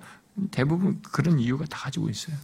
대부분 그런 이유가 다 가지고 있어요.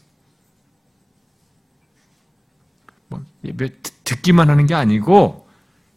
뭐 예배 듣기만 하는 게 아니고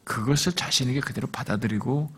그것을 자신에게 그대로 받아들이고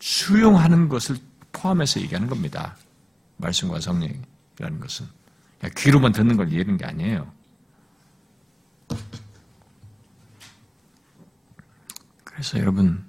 수용하는 것을 포함해서 얘기하는 겁니다. 말씀과 성령이라는 것은 귀로만 듣는 걸 얘기하는 게 아니에요. 그래서 여러분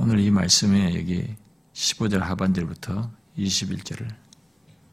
오늘 이 말씀에 여기 15절 하반절부터 21절을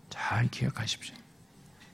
잘 기억하십시오.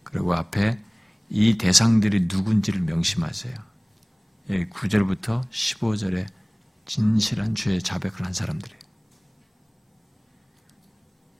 그리고 앞에 이 대상들이 누군지를 명심하세요. 9절부터 15절에 진실한 죄의 자백을 한 사람들이에요.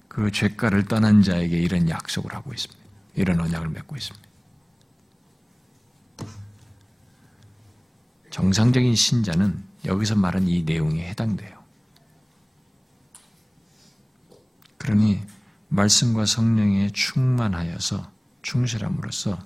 그 죄가를 떠난 자에게 이런 약속을 하고 있습니다. 이런 언약을 맺고 있습니다. 정상적인 신자는 여기서 말한 이 내용에 해당돼요. 그러니 말씀과 성령에 충만하여서 충실함으로써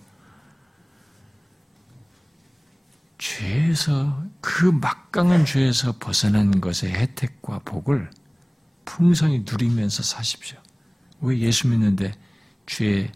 죄에서 그 막강한 죄에서 벗어난 것의 혜택과 복을 풍성히 누리면서 사십시오. 왜 예수 믿는데 죄의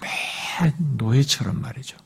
매 노예처럼 말이죠.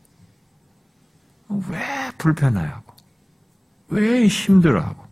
왜 불편해하고, 왜 힘들어하고,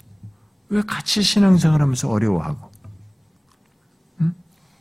왜 같이 신앙생활 하면서 어려워하고, 응?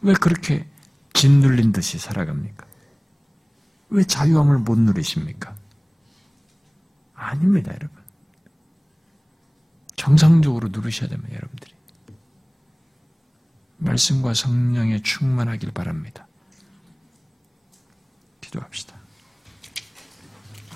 왜 그렇게 짓눌린 듯이 살아갑니까? 왜 자유함을 못 누리십니까? 아닙니다, 여러분. 정상적으로 누르셔야 됩니다, 여러분들이. 말씀과 성령에 충만하길 바랍니다. 기도합시다.